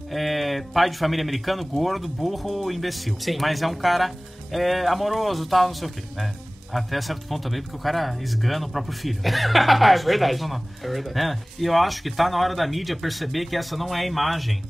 é, pai de família americano, gordo, burro, imbecil. Sim. Mas é um cara é, amoroso tal, não sei o quê, né? Até certo ponto também, porque o cara esgana o próprio filho. né? é verdade. Não, não. É verdade. né? E eu acho que tá na hora da mídia perceber que essa não é a imagem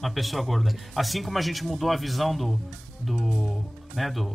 uma pessoa gorda. Assim como a gente mudou a visão do, do, né, do,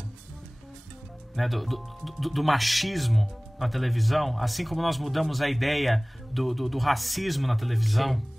né, do, do, do, do machismo na televisão, assim como nós mudamos a ideia do, do, do racismo na televisão. Sim.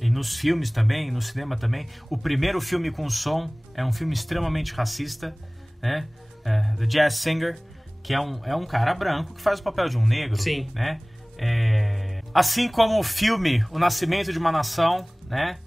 E nos filmes também, no cinema também. O primeiro filme com som é um filme extremamente racista, né? É, The Jazz Singer, que é um, é um cara branco que faz o papel de um negro. Sim. Né? É... Assim como o filme O Nascimento de uma Nação, né?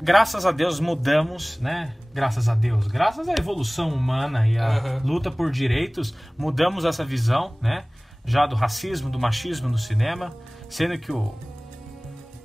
Graças a Deus mudamos, né? Graças a Deus, graças à evolução humana e à uhum. luta por direitos, mudamos essa visão, né? Já do racismo, do machismo no cinema, sendo que o,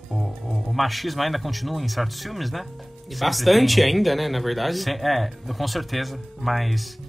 o, o, o machismo ainda continua em certos filmes, né? E bastante tem, ainda, né? Na verdade. Se, é, com certeza. Mas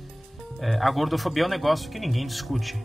é, a gordofobia é um negócio que ninguém discute.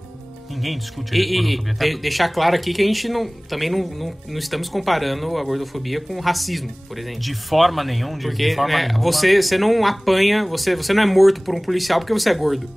Ninguém discute e, gordofobia. Tá? E deixar claro aqui que a gente não, também não, não, não, estamos comparando a gordofobia com racismo, por exemplo. De forma nenhuma. De, porque de forma né, nenhuma. Você, você não apanha, você, você não é morto por um policial porque você é gordo.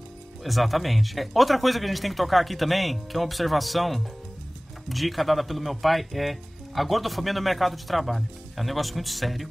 Exatamente. É, outra coisa que a gente tem que tocar aqui também, que é uma observação, dica dada pelo meu pai, é a gordofobia no mercado de trabalho. É um negócio muito sério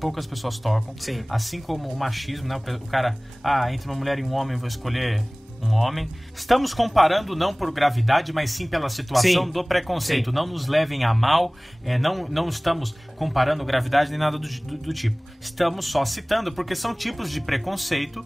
poucas pessoas tocam. Sim. Assim como o machismo, né? O cara, ah, entre uma mulher e um homem, vou escolher um homem. Estamos comparando não por gravidade, mas sim pela situação sim. do preconceito. Sim. Não nos levem a mal, é, não, não estamos comparando gravidade nem nada do, do, do, tipo. Estamos só citando, porque são tipos de preconceito,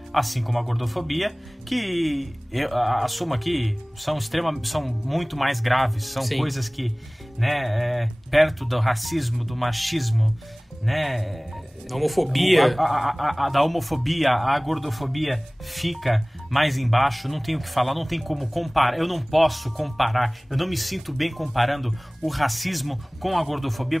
assim como a gordofobia, que eu assumo aqui são extrema, são muito mais graves, são sim. coisas que, né, é, perto do racismo, do machismo, né? Da homofobia. A, a, a, a, da homofobia, a gordofobia fica mais embaixo, não tenho o que falar, não tem como comparar, eu não posso comparar, eu não me sinto bem comparando o racismo com a gordofobia,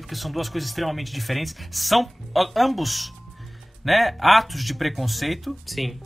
porque são duas coisas extremamente diferentes, são ambos, né, atos de preconceito. Sim.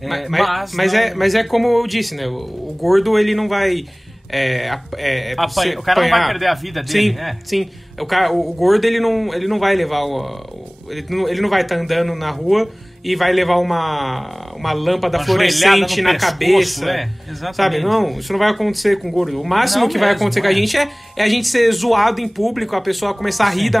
É, mas, mas, mas não... é, mas é como eu disse, né, o, o gordo ele não vai... É, é, é Apanha, o cara apanhar. não vai perder a vida dele, sim, né? Sim, o, cara, o, o, gordo ele não, ele não vai levar o, ele, não, ele não vai estar tá andando na rua e vai levar uma, uma lâmpada uma fluorescente na pescoço, cabeça. É, sabe? Não, isso não vai acontecer com o gordo. O máximo não que mesmo, vai acontecer é. com a é. gente é, é a gente ser zoado em público, a pessoa começar a rir sim. da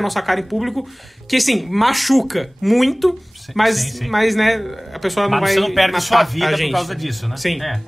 nossa cara em público, que assim, machuca muito, sim, mas, sim, mas né, a pessoa não mas vai. Você não perde sua vida por causa disso, né? Sim. É.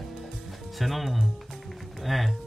Você não. É. Não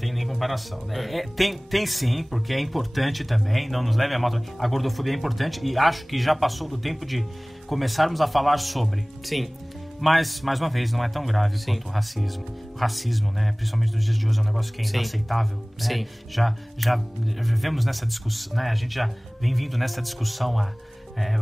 tem nem comparação, né? É. É, tem, tem sim, porque é importante também, não nos leve a mal. A gordofobia é importante e acho que já passou do tempo de começarmos a falar sobre. Sim. Mas, mais uma vez, não é tão grave sim. quanto o racismo. O racismo, né? Principalmente nos dias de hoje, é um negócio que é inaceitável. Né? Sim. Já, já vivemos nessa discussão, né? A gente já vem vindo nessa discussão há é,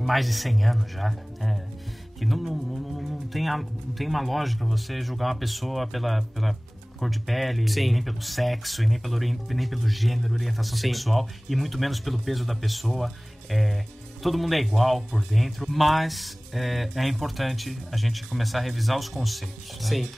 mais de 100 anos já. Né? Que não, não, não, não, tem a, não tem uma lógica você julgar uma pessoa pela, pela cor de pele, Sim. nem pelo sexo, e nem pelo, nem pelo gênero, orientação Sim. sexual, e muito menos pelo peso da pessoa. É, todo mundo é igual por dentro, mas é, é importante a gente começar a revisar os conceitos. Né? Sim.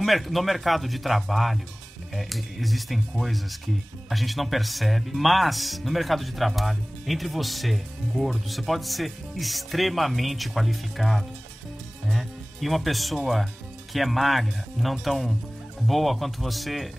Mer no mercado de trabalho, é, existem coisas que a gente não percebe, mas no mercado de trabalho, entre você, gordo, você pode ser extremamente qualificado, né? E uma pessoa que é magra, não tão boa quanto você,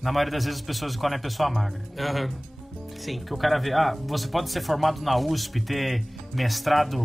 na maioria das vezes as pessoas escolhem a pessoa magra. Uhum. Sim. Que o cara vê, ah, você pode ser formado na USP, ter mestrado,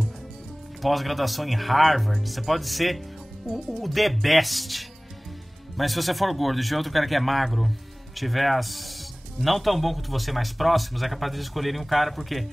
pós-graduação em Harvard, você pode ser o, o the best. Mas se você for gordo e tiver outro cara que é magro, tiver as não tão bom quanto você mais próximos, é capaz de escolherem um cara porque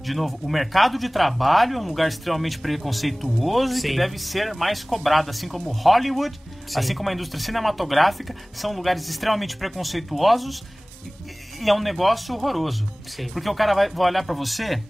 de novo, o mercado de trabalho é um lugar extremamente preconceituoso Sim. e que deve ser mais cobrado, assim como Hollywood Sim. assim como a indústria cinematográfica, são lugares extremamente preconceituosos e, e é um negócio horroroso. Sim. Porque o cara vai, vai olhar para você,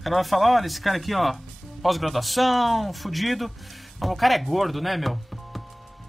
o cara vai falar, olha, esse cara aqui, ó, pós-graduação, fudido. O cara é gordo, né, meu?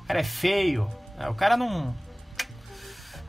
O cara é feio. É, o cara não.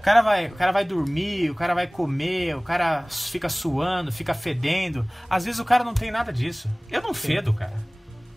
O cara, vai, o cara vai dormir, o cara vai comer, o cara fica suando, fica fedendo. Às vezes o cara não tem nada disso. Eu não fedo, cara.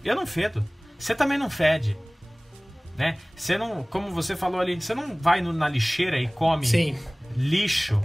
Eu não fedo. Você também não fede né? Você não, como você falou ali, você não vai no, na lixeira e come Sim. lixo,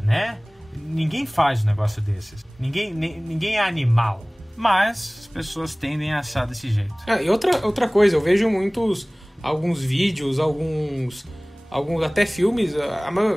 né? Ninguém faz um negócio desses. Ninguém, ninguém é animal. Mas as pessoas tendem a achar desse jeito. É, e outra, outra coisa, eu vejo muitos alguns vídeos, alguns alguns até filmes,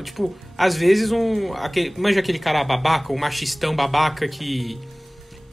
tipo, às vezes um aquele, manja aquele cara babaca, o um machistão babaca que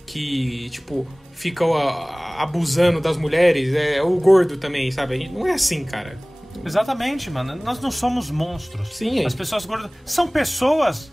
que tipo fica a, abusando das mulheres, é o gordo também, sabe? Não é assim, cara. Exatamente, mano. Nós não somos monstros. Sim. As pessoas gordas são pessoas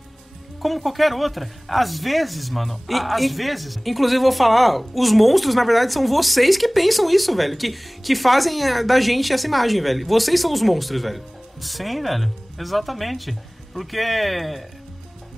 como qualquer outra. Às vezes, mano, E- às e- vezes. Inclusive, vou falar, os monstros, na verdade, são vocês que pensam isso, velho. Que, que fazem eh, da gente essa imagem, velho. Vocês são os monstros, velho. Sim, velho. Exatamente. Porque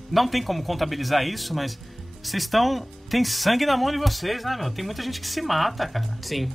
não tem como contabilizar isso, mas vocês estão. Tem sangue na mão de vocês, né, meu? Tem muita gente que se mata, cara. Sim.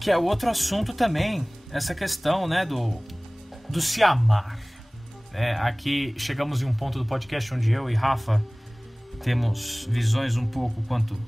Que é outro assunto também. Essa questão, né, do, do se amar. É, aqui chegamos em um ponto do podcast onde eu e Rafa temos visões um pouco quanto.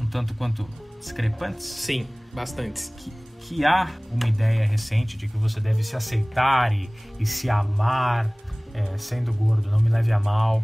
um tanto quanto discrepantes. Sim, bastante. que, que há uma ideia recente de que você deve se aceitar e, e se amar é, sendo gordo. Não me leve a mal.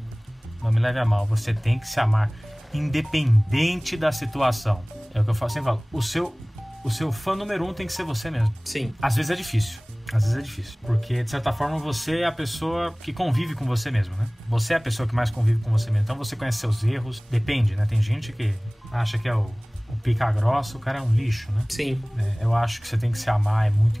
Não me leve a mal. Você tem que se amar, independente da situação. É o que eu falo, sempre falo. O seu, o seu fã número um tem que ser você mesmo. Sim. Às vezes é difícil. Às vezes é difícil. Porque, de certa forma, você é a pessoa que convive com você mesmo, né? Você é a pessoa que mais convive com você mesmo. Então você conhece seus erros. Depende, né? Tem gente que acha que é o, o pica grossa, o cara é um lixo, né? Sim. É, eu acho que você tem que se amar, é muito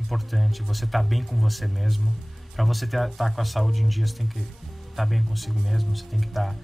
importante. Você tá bem com você mesmo. Pra você estar tá com a saúde em dia, você tem que estar bem consigo mesmo. Você tem que estar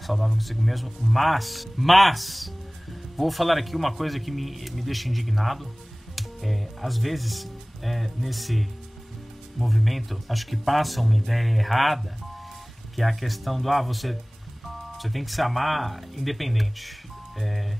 saudável consigo mesmo. Mas, mas, vou falar aqui uma coisa que me, me deixa indignado. É, às vezes, é, nesse movimento, acho que passa uma ideia errada, que é a questão do, ah, você, você tem que se amar independente. É,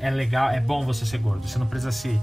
é legal, é bom você ser gordo. Você não precisa se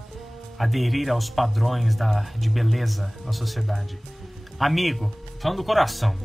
aderir aos padrões da, de beleza na sociedade. Amigo, falando do coração,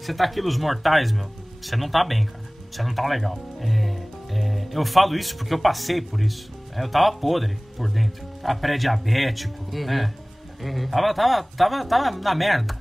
você tá quilos mortais, meu, você não tá bem, cara. Você não tá legal. É, é, eu falo isso porque eu passei por isso. É, Eu tava podre por dentro. Tava pré-diabético, Uhum. né? Uhum. Tava, tava, tava, tava na merda.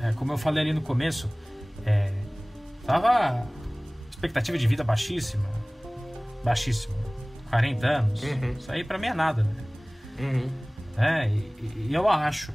É, como eu falei ali no começo, é, tava expectativa de vida baixíssima. Baixíssima. 40 anos. Uhum. Isso aí pra mim é nada, né? Uhum. É, e, e eu acho.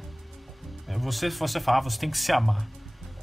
é, Você, você fala, você tem que se amar.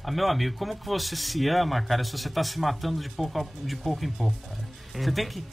Ah, meu amigo, como que você se ama, cara, se você tá se matando de pouco, a- de pouco em pouco, cara? Você tem que.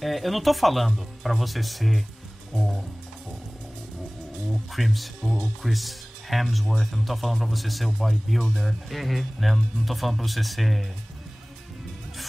é, eu não tô falando pra você ser o. o, o, o Crims, o, o Chris Hemsworth, eu não tô falando pra você ser o bodybuilder, Uhum. né? Eu Não tô falando pra você ser.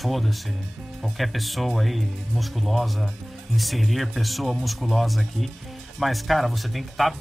Foda-se, qualquer pessoa aí musculosa, inserir pessoa musculosa aqui. Mas, cara, você tem que estar.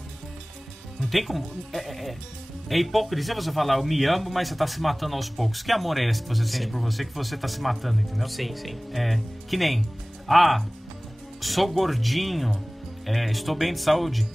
Não tem como. É, é- é hipocrisia você falar, eu me amo, mas você tá se matando aos poucos. Que amor é esse que você sente Sim. por você que você tá se matando, entendeu? Sim, sim. É, que nem, ah, sou gordinho, é, estou bem de saúde.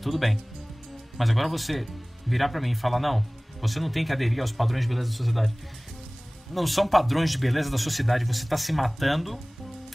Tudo bem. Mas agora você virar pra mim e falar, não, você não tem que aderir aos padrões de beleza da sociedade. Não são padrões de beleza da sociedade, você tá se matando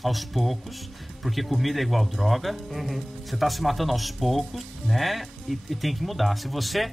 aos poucos, porque comida é igual droga, Uhum. você tá se matando aos poucos, né? E, e tem que mudar. Se você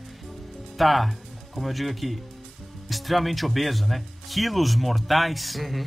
tá, como eu digo aqui, extremamente obeso, né? Quilos mortais, Uhum.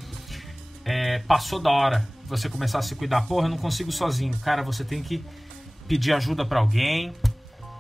é, passou da hora você começar a se cuidar. Porra, eu não consigo sozinho. Cara, você tem que pedir ajuda pra alguém.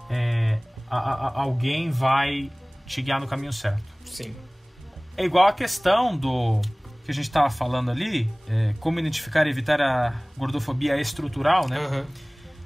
é, a- a- alguém vai te guiar no caminho certo. Sim. É igual a questão do que a gente tava falando ali, é, como identificar e evitar a gordofobia estrutural, né? Aham.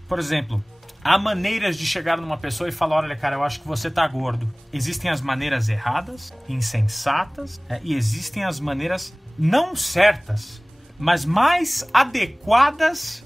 Por exemplo, há maneiras de chegar numa pessoa e falar: olha, cara, eu acho que você tá gordo. Existem as maneiras erradas, insensatas, é, e existem as maneiras não certas, mas mais adequadas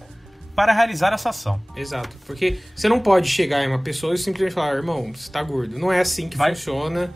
para realizar essa ação. Exato. Porque você não pode chegar em uma pessoa e simplesmente falar, irmão, você tá gordo. Não é assim que Vai- funciona.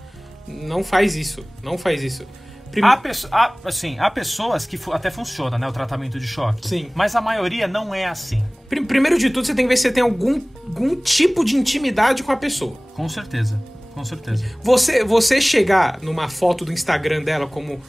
Não faz isso. Não faz isso. Prim- Há, há, assim, há pessoas que até funciona, né, o tratamento de choque. Sim. Mas a maioria não é assim. Prim- Primeiro de tudo, você tem que ver se você tem algum, algum tipo de intimidade com a pessoa. Com certeza. Com certeza. Você, você chegar numa foto do Instagram dela, como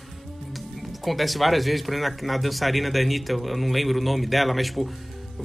acontece várias vezes, por exemplo, na, na dançarina da Anitta, eu não lembro o nome dela, mas tipo,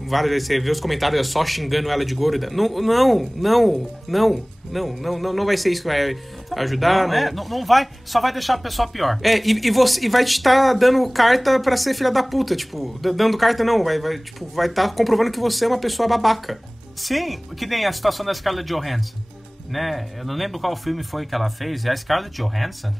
várias vezes você vê os comentários é só xingando ela de gorda. Não, não, não, não, não, não, não, não vai ser isso que vai ajudar. não, é, não, não vai, só vai deixar a pessoa pior. É, e, e você e vai te estar dando carta pra ser filha da puta, tipo, dando carta não, vai vai tipo, vai estar comprovando que você é uma pessoa babaca. Sim, que nem a situação da Scarlett Johansson, né? Eu não lembro qual filme foi que ela fez. E a Scarlett Johansson,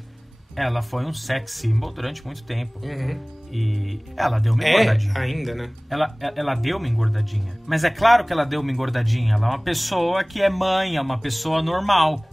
ela foi um sex symbol durante muito tempo. Uhum. E ela deu uma É, engordadinha. ainda, né? Ela, ela deu uma engordadinha. Mas é claro que ela deu uma engordadinha. Ela é uma pessoa que é mãe, é uma pessoa normal.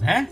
Né?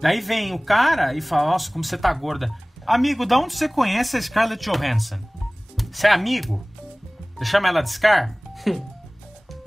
Daí vem o cara e fala: Nossa, como você tá gorda. Amigo, da onde você conhece a Scarlett Johansson? Você é amigo? Você chama ela de Scar?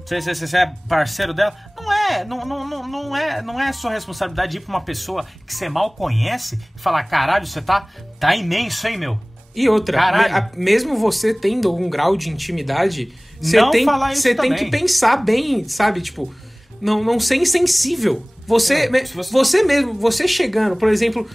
Você, você, você é parceiro dela? Não é, não, não, não, não é, não é sua responsabilidade ir pra uma pessoa que você mal conhece e falar: Caralho, você tá, tá imenso, hein, meu? E outra, Caralho. me- a- mesmo você tendo algum grau de intimidade, você Não tem, você tem que pensar bem, sabe? Tipo, não, não ser insensível. Você, Não, se você- você... mesmo, você chegando, por exemplo,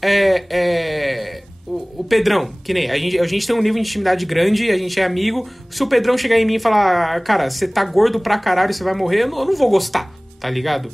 é, é, o, o Pedrão, que nem a gente, a gente tem um nível de intimidade grande, a gente é amigo. Se o Pedrão chegar em mim e falar, cara, você tá gordo pra caralho, você vai morrer, eu não, eu não vou gostar, tá ligado?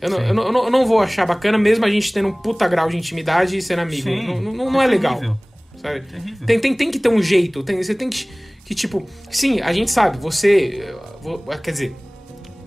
Eu não, eu, não, eu não- eu não vou achar bacana, mesmo a gente tendo um puta grau de intimidade e sendo amigo. Sim, não, não, não é legal. Sabe? Terrível. Tem, tem, tem que ter um jeito. Tem, você tem que, que, tipo... Sim, a gente sabe, você... eh, vo- Quer dizer,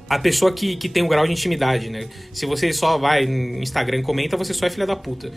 a pessoa que, que tem um grau de intimidade, né? Se você só vai no Instagram e comenta, você só é filha da puta.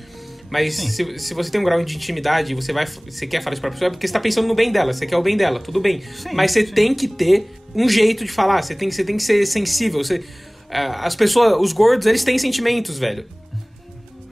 Mas se, se você tem um grau de intimidade e você, vai, você quer falar isso pra pessoa, é porque você tá pensando no bem dela, você quer o bem dela, tudo bem. Sim, Mas você sim. tem que ter um jeito de falar, você tem, você tem que ser sensível. Você, ah, as pessoas, os gordos, eles têm sentimentos, velho.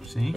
Sim.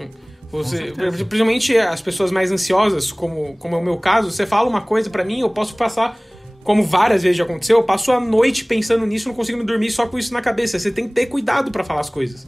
Você, principalmente as pessoas mais ansiosas, como, como é o meu caso, você fala uma coisa pra mim, eu posso passar, como várias vezes já aconteceu, eu passo a noite pensando nisso, não consigo dormir só com isso na cabeça. Você tem que ter cuidado pra falar as coisas.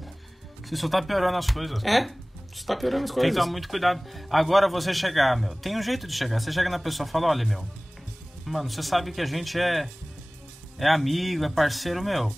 Você só tá piorando as coisas. É, você tá piorando as Tem que coisas. tomar muito cuidado. Agora você chegar, meu. Tem um jeito de chegar. Você chega na pessoa e fala, olha, meu. Mano, você sabe que a gente é. É amigo, é parceiro, meu.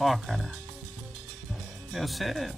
Ó, cara. Meu, você.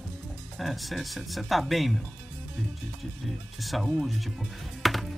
É, Você você tá bem, meu. De, de, de, de- de saúde, tipo.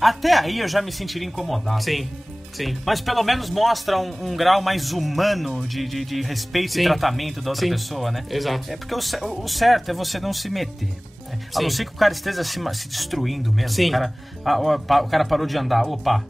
Até aí eu já me sentiria incomodado. Sim, sim. Mas pelo menos mostra um, um grau mais humano de, de, respeito Sim. e tratamento da outra Sim. pessoa, né? Exato. É porque o, o certo é você não se meter. né? A não ser que o cara esteja se, se destruindo mesmo. Sim. O cara, ó, pa- o cara parou de andar. Opa.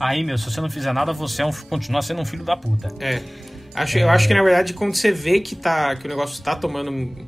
Aí, meu, se você não fizer nada, você é um, continua sendo um filho da puta. É. Acho, Eu acho que, na verdade, quando você vê que, tá, que o negócio tá tomando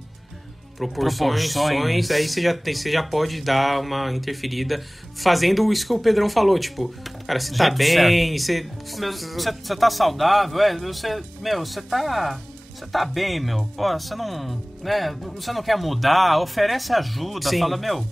proporções, Proporções. aí você já, tem, você já pode dar uma interferida fazendo isso que o Pedrão falou, tipo, cara, você tá bem, você... Você você tá saudável, é? Você, meu, você tá. Você tá bem, meu. Pô, você não. Né, você não quer mudar, oferece ajuda, Sim. fala, meu,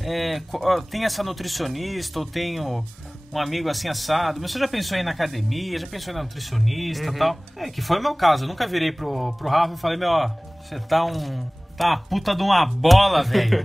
é, tem essa nutricionista, ou tenho um amigo assim assado. Mas você já pensou em ir na academia, já pensou em ir na nutricionista Uhum. e tal? É, que foi o meu caso. Eu nunca virei pro, pro Rafa e falei, meu, ó, você tá um. Tá uma puta de uma bola, velho.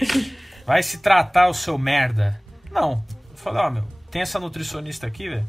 Vai se tratar o seu merda. Não. Eu falei, ó, meu, tem essa nutricionista aqui, velho.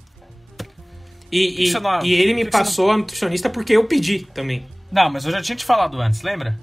E, e, não- e ele me passou a nutricionista porque eu pedi também. Não, mas eu já tinha te falado antes, lembra?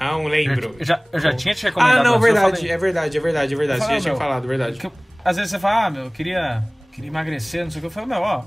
Não lembro. Eu já, eu já tinha te recomendado Ah, não, verdade, falei- é verdade, é verdade, é verdade. Eu Você falei, já tinha falado, verdade. eu- às vezes você fala, ah, meu, eu queria, queria emagrecer, não sei o que. Eu falei, meu, ó,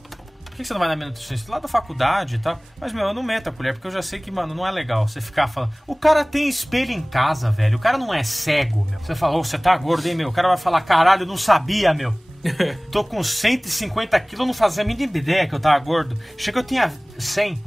que você não vai na minha nutricionista? Lá da faculdade e tal. Mas, meu, eu não meto a colher, porque eu já sei que, mano, não é legal você ficar falando. O cara tem espelho em casa, velho. O cara não é cego, meu. Você falou, você tá gordo, hein, meu? O cara vai falar, caralho, eu não sabia, meu. Tô com 150 quilos, eu não fazia a mínima ideia que eu tava gordo. Chega, eu tinha 100.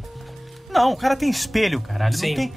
Não, o cara tem espelho, caralho. Sim. Não tem,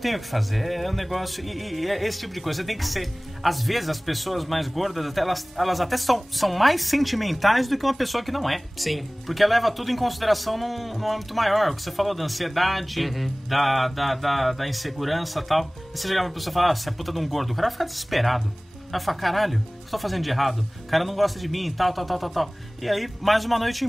tem o que fazer. É um negócio. E, e é esse tipo de coisa. Você tem que ser. Às vezes, as pessoas mais gordas, até, elas, elas até são, são mais sentimentais do que uma pessoa que não é. Sim, Porque leva tudo em consideração num, num âmbito maior. O que você falou da ansiedade, Uhum. da, da, da, da insegurança e tal. E você chegar pra pessoa e falar, ah, você é puta de um gordo. O cara vai ficar desesperado. Vai falar, caralho, o que eu tô fazendo de errado? O cara não gosta de mim, tal, tal, tal, tal, tal. E aí, mais uma noite em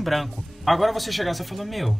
branco. Agora você chegar e você falou, meu,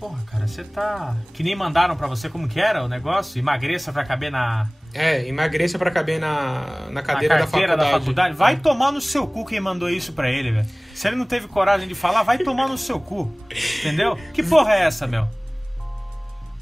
porra, cara, você tá. Que nem mandaram pra você como que era o negócio? Emagreça pra caber na, é, emagreça pra caber na, na na cadeira da carteira faculdade. da faculdade. Vai tomar no seu cu quem mandou isso pra ele, velho. Se ele não teve coragem de falar, vai tomar no seu cu. Entendeu? Que porra é essa, meu?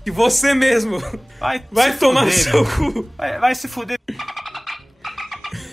E você mesmo Vai, vai se tomar no fuder, seu meu. cu. Vai, vai se fuder.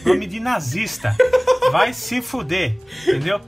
Nome de nazista. Vai se fuder. Entendeu?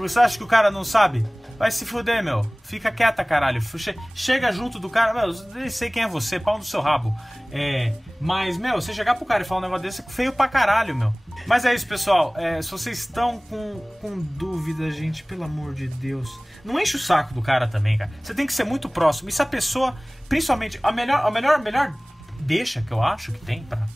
Você acha que o cara não sabe? Vai se fuder, meu. Fica quieta, caralho. Che- Chega junto do cara. Meu, eu nem sei quem é você, pau no seu rabo. É. Mas, meu, você chegar pro cara e falar um negócio desse é feio pra caralho, meu. Mas é isso, pessoal. É, se vocês estão com, com dúvida, gente, pelo amor de Deus. Não enche o saco do cara também, cara. Você tem que ser muito próximo. E se a pessoa, principalmente, a melhor, a melhor, a melhor deixa que eu acho que tem pra,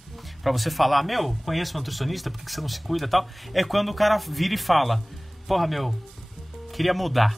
pra você falar, meu, conheço um nutricionista, por que você não se cuida e tal? É quando o cara vira e fala, porra, meu, queria mudar.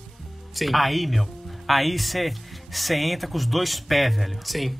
Sim. Aí, meu, aí você entra com os dois pés, velho. Sim.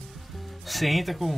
Você entra com.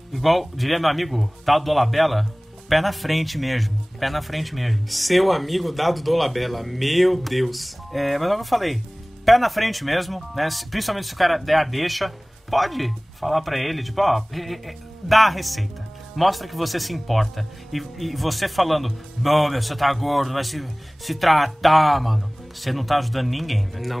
Igual diria meu amigo Dado Dolabella, pé na frente mesmo. Pé na frente mesmo. Seu amigo Dado Dolabella, meu Deus. É, mas é o que eu falei. Pé na frente mesmo, né? Principalmente se o cara der a deixa, pode falar pra ele, tipo, ó, é, é, dá a receita. Mostra que você se importa. E, e você falando, não, meu, você tá gordo, vai se, se tratar, mano. Você não tá ajudando ninguém, velho. Não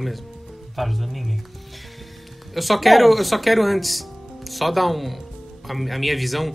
mesmo. Não tá ajudando ninguém. Eu só quero, eu só quero antes só dar um a, a minha visão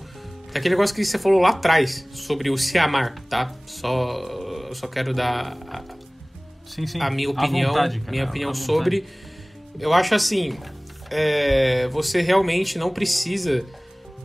daquele negócio que você falou lá atrás sobre o se amar, tá? Só eu só quero dar a, Sim, sim. a minha opinião, vontade, cara, minha opinião sobre. Eu acho assim, é, você realmente não precisa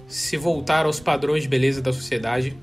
se voltar aos padrões de beleza da sociedade.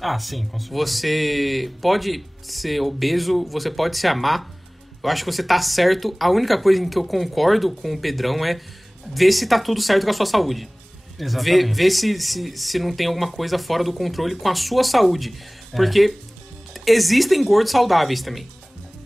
Ah, sim, com certeza. Você pode ser obeso, você pode se amar. Eu acho que você tá certo. A única coisa em que eu concordo com o Pedrão é ver se tá tudo certo com a sua saúde. Exatamente. ver se, se, se não tem alguma coisa fora do controle com a sua saúde. É. Porque existem gordos saudáveis também.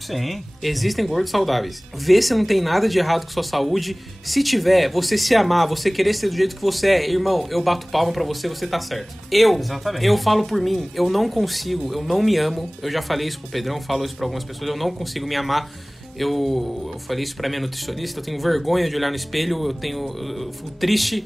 Sim. Existem gordos saudáveis. Vê se não tem nada de errado com sua saúde. Se tiver, você se amar, você querer ser do jeito que você é, irmão, eu bato palma pra você, você tá certo. Eu, Exatamente. eu falo por mim, eu não consigo, eu não me amo. Eu já falei isso pro Pedrão, falo isso pra algumas pessoas, eu não consigo me amar. Eu, eu falei isso pra minha nutricionista, eu tenho vergonha de olhar no espelho, eu tenho eu, eu fico triste.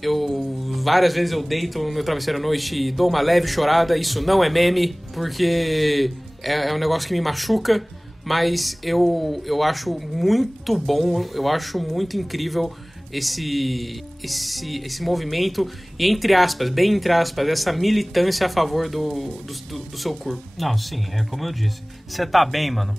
Eu várias vezes eu deito no meu travesseiro à noite e dou uma leve chorada. Isso não é meme, porque é, é um negócio que me machuca. Mas eu, eu acho muito bom, eu acho muito incrível esse, esse, esse movimento, e entre aspas, bem entre aspas, essa militância a favor do, do, do, seu corpo. Não, sim, é como eu disse. Você tá bem, mano.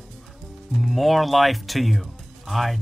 More life to you. I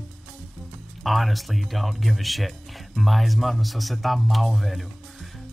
honestly don't give a shit. Mas, mano, se você tá mal, velho,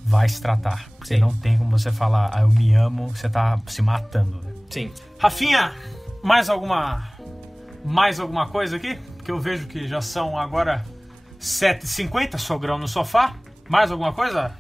vai se tratar. Porque Sim. não tem como você falar, ah, eu me amo, você tá se matando. Sim. Rafinha, mais alguma. Mais alguma coisa aqui? Que eu vejo que já são agora 7h50, sogrão no sofá. Mais alguma coisa?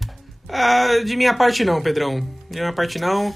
Ah, de minha parte não, Pedrão. De minha parte não.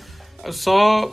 Só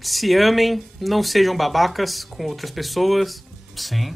se amem, não sejam babacas com outras pessoas. Sim.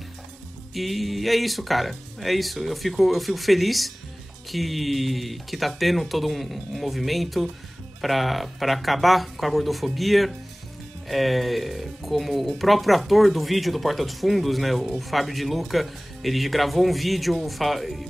E é isso, cara. É isso. Eu fico, eu fico feliz que, que tá tendo todo um, um movimento para acabar com a gordofobia. É, como o próprio ator do vídeo do Porta dos Fundos, né, o Fábio de Luca, ele gravou um vídeo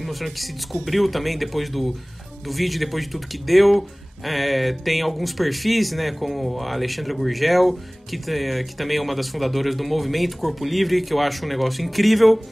mostrando que se descobriu também depois do, do vídeo, depois de tudo que deu. É, tem alguns perfis, né, como a Alexandra Gurgel, que, que também é uma das fundadoras do movimento Corpo Livre, que eu acho um negócio incrível.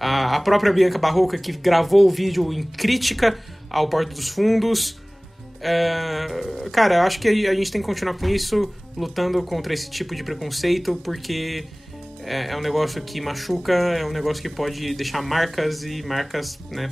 A, a própria Bianca Barroca, que gravou o vídeo em crítica ao Porta dos Fundos. É, cara, eu acho que a gente tem que continuar com isso, lutando contra esse tipo de preconceito, porque é, é um negócio que machuca, é um negócio que pode deixar marcas e marcas, né?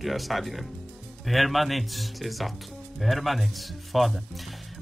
Já sabe, né? Permanentes. Exato. Permanentes. Foda.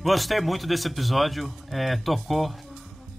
Gostei muito desse episódio. É, tocou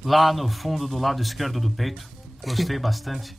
lá no fundo do lado esquerdo do peito. Gostei bastante.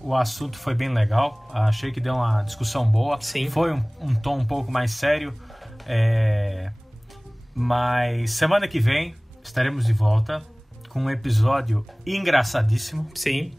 O assunto foi bem legal. Achei que deu uma discussão boa. Sim. Foi um, um tom um pouco mais sério. É, Mas semana que vem estaremos de volta com um episódio engraçadíssimo. Sim.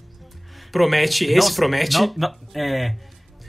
Promete, esse Não- promete. Não, não- é,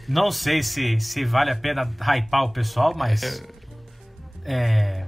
não sei se, se vale a pena hypar o pessoal, mas. É,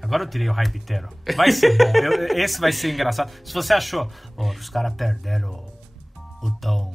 agora eu tirei o hype inteiro. Vai ser bom. Eu- esse vai ser engraçado. Se você achou, "Oh, os caras perderam o, o tom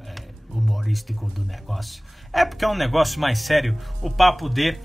é, humorístico do negócio. É porque é um negócio mais sério. O papo D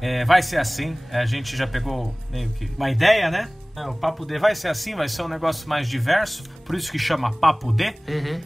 é, vai ser assim. A gente já pegou meio que uma ideia, né? É, O papo D vai ser assim, vai ser um negócio mais diverso, por isso que chama Papo D.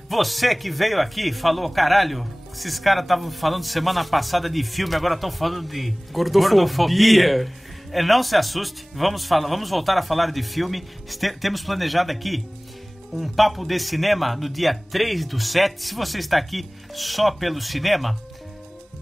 Você que veio aqui falou, caralho, esses caras estavam falando semana passada de filme, agora estão falando de Gordofobia. É, não se assuste, vamos, falar, vamos voltar a falar de filme. Este- temos planejado aqui um papo de cinema no dia 3 do 7. Se você está aqui só pelo cinema,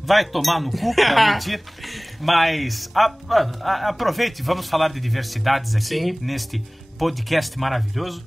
vai tomar no cu, não mentir. Mas a- a- aproveite, vamos falar de diversidades aqui Sim. neste podcast maravilhoso.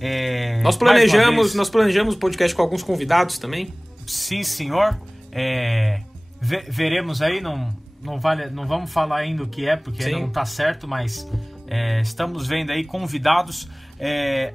É, Nós planejamos, nós planejamos podcast com alguns convidados também. Sim, senhor. É, ve- veremos aí, não, não, vale, não vamos falar ainda o que é, porque Sim. ainda não tá certo, mas é, estamos vendo aí convidados. É,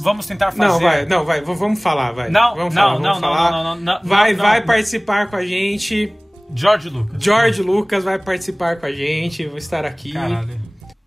vamos tentar fazer. Não, vai, não, vai, vamos falar, vai. Não, vamos não, falar, não, vamos não, falar. não, não, não, Vai, não, vai não. participar com a gente. George Lucas. George Lucas vai participar com a gente, vou estar aqui. Caralho.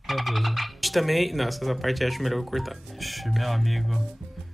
Meu Deus. Também. Nossa, essa parte eu acho melhor eu cortar. Ixi, Meu amigo.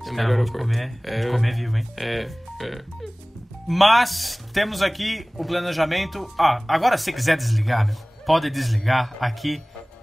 É melhor eu cortar. comer, É, comer vivo, hein? É. é. Mas temos aqui o planejamento. Ah, agora se quiser desligar, meu, pode desligar aqui.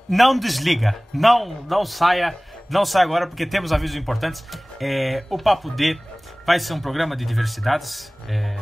Não desliga, não, não saia, não saia agora porque temos avisos importantes. É, o Papo D vai ser um programa de diversidades. é,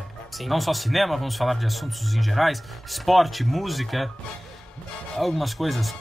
não só cinema, vamos falar de assuntos em gerais, esporte, música, algumas coisas,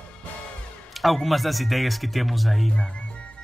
algumas das ideias que temos aí na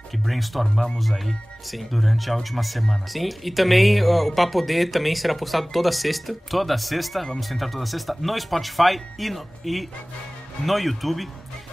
que brainstormamos aí Sim. durante a última semana. Sim, e também ó, o Papo D também será postado toda sexta. toda sexta, vamos tentar toda sexta, no Spotify e no, e no YouTube.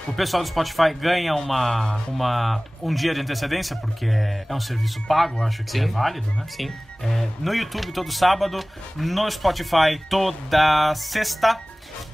O pessoal do Spotify ganha uma, uma, um dia de antecedência, porque é, é um serviço pago, eu acho que Sim. é válido, né? Sim. É, no YouTube todo sábado, no Spotify toda sexta.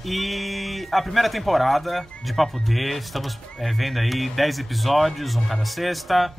E a primeira temporada de Papo D, estamos é, vendo aí 10 episódios, um cada sexta.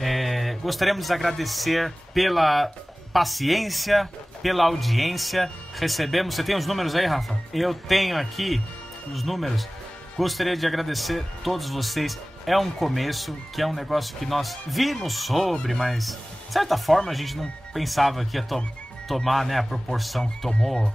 É, gostaríamos de agradecer pela paciência, pela audiência. Recebemos. Você tem os números aí, Rafa? Eu tenho aqui os números. Gostaria de agradecer a todos vocês. É um começo, que é um negócio que nós vimos sobre, mas de certa forma a gente não pensava que ia to- tomar né, a proporção que tomou,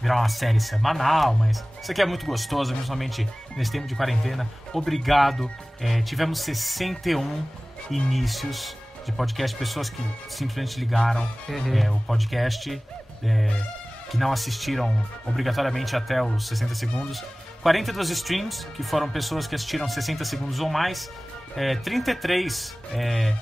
virar uma série semanal, mas isso aqui é muito gostoso, principalmente nesse tempo de quarentena. Obrigado. É, tivemos 61 inícios de podcast, pessoas que simplesmente ligaram é, o podcast, é, que não assistiram obrigatoriamente até os 60 segundos. 42 streams, que foram pessoas que assistiram 60 segundos ou mais. É, 33 é,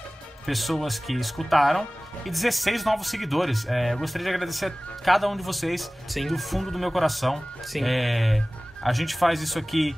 pessoas que escutaram. E 16 novos seguidores. É, eu gostaria de agradecer a cada um de vocês Sim. do fundo do meu coração. Sim. É, a gente faz isso aqui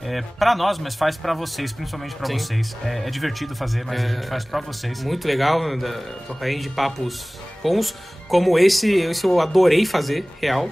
é, para nós, mas faz para vocês, principalmente para vocês. É, é divertido fazer, mas a É, gente faz para vocês. Muito legal, né, da- de papos bons. Como esse, esse eu adorei fazer, real.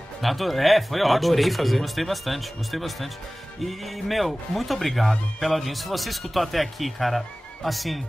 É, foi ótimo. adorei fazer. Gostei bastante, gostei bastante. E, meu, muito obrigado pela audiência. Se você escutou até aqui, cara, assim,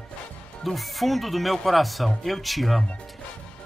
do fundo do meu coração, eu te amo.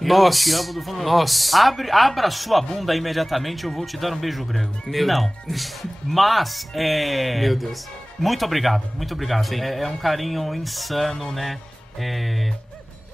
Eu Nossa, te amo do fundo do nossa. Abre, abra sua bunda imediatamente, eu vou te dar um beijo grego. Meu Não. Mas, é. Meu Deus. Muito obrigado, muito obrigado. É, é um carinho insano, né? É.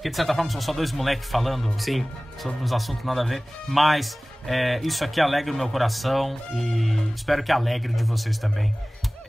Porque de certa forma são só dois moleques falando Sim. sobre uns assuntos nada a ver. Mas é, isso aqui alegra o meu coração e espero que alegre de vocês também.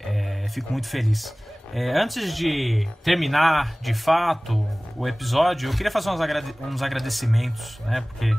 É, fico muito feliz. É, antes de terminar de fato o episódio, eu queria fazer uns, agrade- uns agradecimentos, né? Porque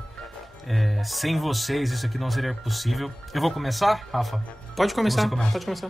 é, sem vocês isso aqui não seria possível. Eu vou começar, Rafa? Pode começar, pode começar.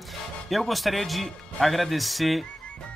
Eu gostaria de agradecer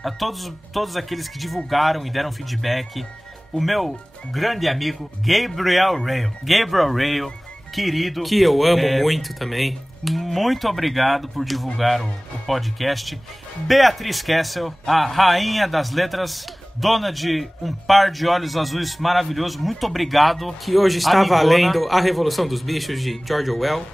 a todos, todos aqueles que divulgaram e deram feedback. O meu grande amigo Gabriel Rail. Gabriel Rail, querido. Que eu amo É, muito também. Muito obrigado por divulgar o, o podcast. Beatriz Kessel, a rainha das letras, dona de um par de olhos azuis maravilhoso. Muito obrigado. Que hoje está Amigona. valendo A Revolução dos Bichos de George Orwell.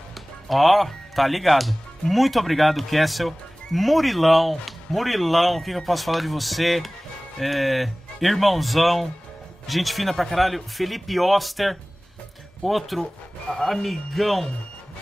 Ó, tá ligado. Muito obrigado, Kessel. Murilão, Murilão, o que, que eu posso falar de você? É, irmãozão, gente fina pra caralho. Felipe Oster, outro amigão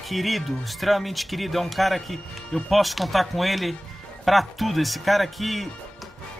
querido, extremamente querido. É um cara que eu posso contar com ele pra tudo. Esse cara aqui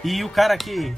e o cara que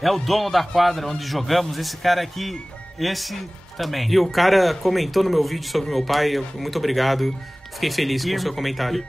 é o dono da quadra onde jogamos. Esse cara aqui, esse também. E o cara comentou no meu vídeo sobre meu pai. eu- muito obrigado. Fiquei feliz com o seu comentário.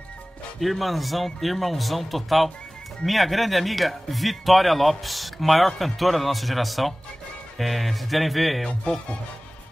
ir- Irmãozão, irmãozão total. Minha grande amiga Vitória Lopes, maior cantora da nossa geração. É, se quiserem ver um pouco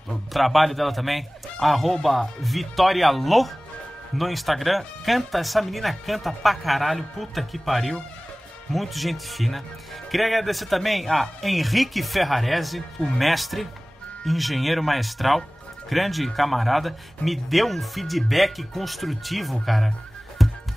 o trabalho dela também, arroba Vitória no Instagram. Canta, essa menina canta pra caralho, puta que pariu. Muito gente fina. Queria agradecer também a Henrique Ferrarese, o mestre, engenheiro maestral, grande camarada, me deu um feedback construtivo, cara.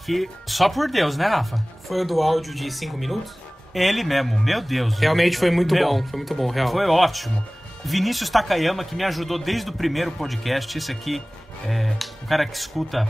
Que só por Deus, né, Rafa? Foi o do áudio de 5 minutos? Ele mesmo, meu Deus. Realmente foi muito Meu, bom. Foi muito bom, real. Foi ótimo. Vinícius Takayama, que me ajudou desde o primeiro podcast. Esse aqui é um cara que escuta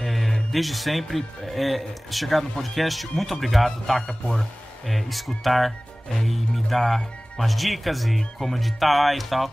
é, desde sempre, é, chegar no podcast. Muito obrigado, Taka, por é, escutar é, e me dar umas dicas e como editar e tal.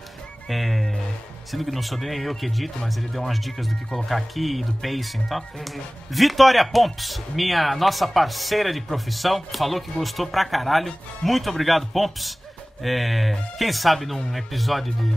Sendo que não sou nem eu que edito, mas ele deu umas dicas do que colocar aqui, do pacing e tal. Uhum. Vitória Pomps, minha nossa parceira de profissão, falou que gostou pra caralho. Muito obrigado, Pomps. É, quem sabe num episódio de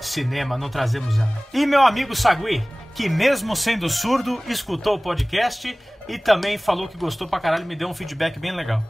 cinema não trazemos ela. E meu amigo Sagui, que mesmo sendo surdo, escutou o podcast e também falou que gostou pra caralho, me deu um feedback bem legal.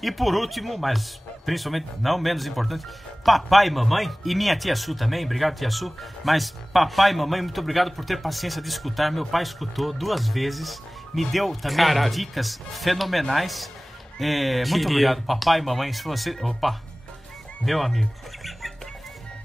E por último, mas principalmente não menos importante, papai e mamãe, e minha tia Su também, obrigado tia Su, mas papai e mamãe, muito obrigado por ter paciência de escutar. Meu pai escutou duas vezes, me deu também Caralho. dicas fenomenais. É, muito obrigado, papai e mamãe. Se você. Opa! Meu amigo.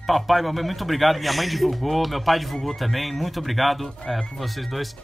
Papai e mamãe, muito obrigado. Minha mãe divulgou, meu pai divulgou também. Muito obrigado é, por vocês dois.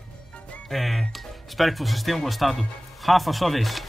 É, espero que vocês tenham gostado. Rafa, sua vez.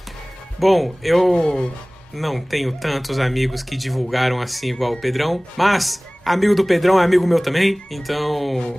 Bom, eu não tenho tantos amigos que divulgaram assim igual o Pedrão, mas amigo do Pedrão é amigo meu também, então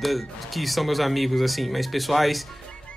da- que são meus amigos assim mais pessoais.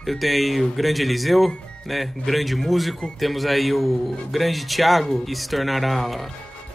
Eu tenho aí o grande Eliseu, né, um grande músico. Temos aí o grande Thiago, que se tornará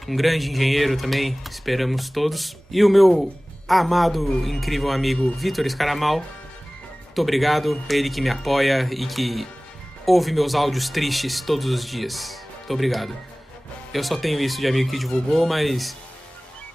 um grande engenheiro também, esperamos todos. E o meu amado, incrível amigo Vitor Escaramal. Muito obrigado, ele que me apoia e que ouve meus áudios tristes todos os dias. Muito obrigado. Eu só tenho isso de amigo que divulgou, mas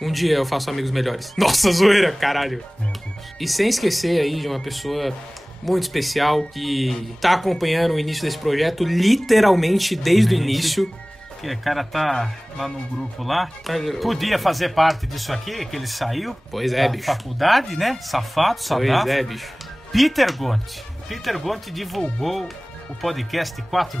um dia eu faço amigos melhores. Nossa, zoeira, caralho. Meu Deus. E sem esquecer aí de uma pessoa muito especial que tá acompanhando o início desse projeto literalmente desde o início. Que o cara tá lá no grupo lá. Tá, Podia fazer parte disso aqui, que ele saiu Pois é, bicho. faculdade, né? Safado, Pois é, bicho. Peter Gonti. Peter Gonti divulgou o podcast quatro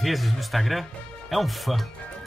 vezes no Instagram. É um fã.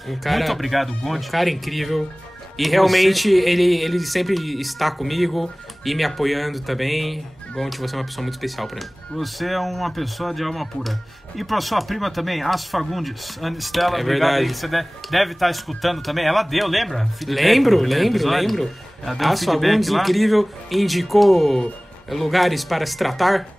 Um cara, Muito obrigado, um Gonti. cara incrível. E realmente ele, ele sempre está comigo e me apoiando também. Gonte, você é uma pessoa muito especial pra mim. Você é uma pessoa de alma pura. E pra sua prima também, As Fagundes. Ana Estela, É obrigado. Você de- deve estar escutando também. Ela deu, lembra? Feedback Lembro, lembro, episódio. lembro. Ela deu um As feedback Fagundes, lá. incrível, indicou lugares para se tratar.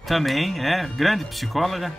Também, é. Grande psicóloga.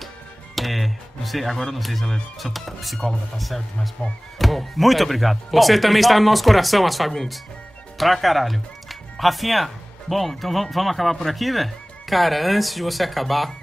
É, não sei, agora eu não sei se ela é se a psicóloga tá certo, mas bom. Bom, Muito tá. obrigado. Você Bom, também então- está no nosso coração, As Fagundes. Pra caralho. Rafinha, bom, então vamos, vamos acabar por aqui, velho? Cara, antes de você acabar,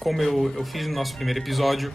como eu, eu fiz no nosso primeiro episódio,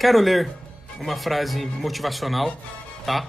quero ler uma frase motivacional, tá?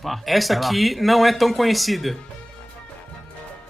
Pá, Essa vai lá. aqui não é tão conhecida.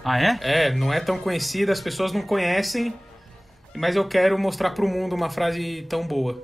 Ah, é? É, não é tão conhecida, as pessoas não conhecem, mas eu quero mostrar pro mundo uma frase tão boa.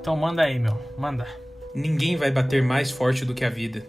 Então manda aí, meu. Manda. Ninguém vai bater mais forte do que a vida.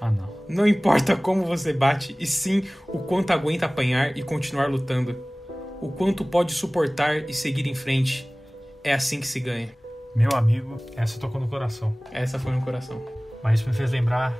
Ah, não. Não importa como você bate, e sim o quanto aguenta apanhar e continuar lutando. O quanto pode suportar e seguir em frente. É assim que se ganha. Meu amigo, essa tocou no coração. Essa foi no coração. Mas isso me fez lembrar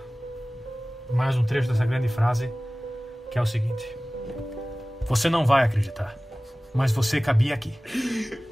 mais um trecho dessa grande frase, que é o seguinte: Você não vai acreditar, mas você cabia aqui.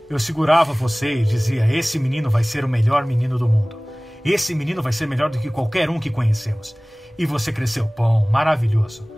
Eu segurava você e dizia: Esse menino vai ser o melhor menino do mundo. Esse menino vai ser melhor do que qualquer um que conhecemos. E você cresceu bom, maravilhoso.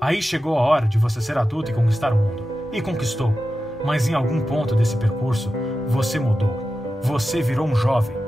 Aí chegou a hora de você ser adulto e conquistar o mundo. E conquistou. Mas em algum ponto desse percurso, você mudou. Você virou um jovem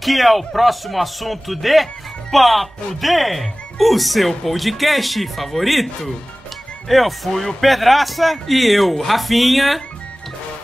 que é o próximo assunto de Papo de. O seu podcast favorito? Eu fui o Pedraça E eu, Rafinha.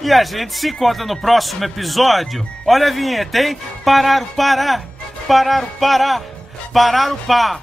e a gente se encontra no próximo episódio. Olha a vinheta, hein? Parar o parar, parar o parar, parar o pá.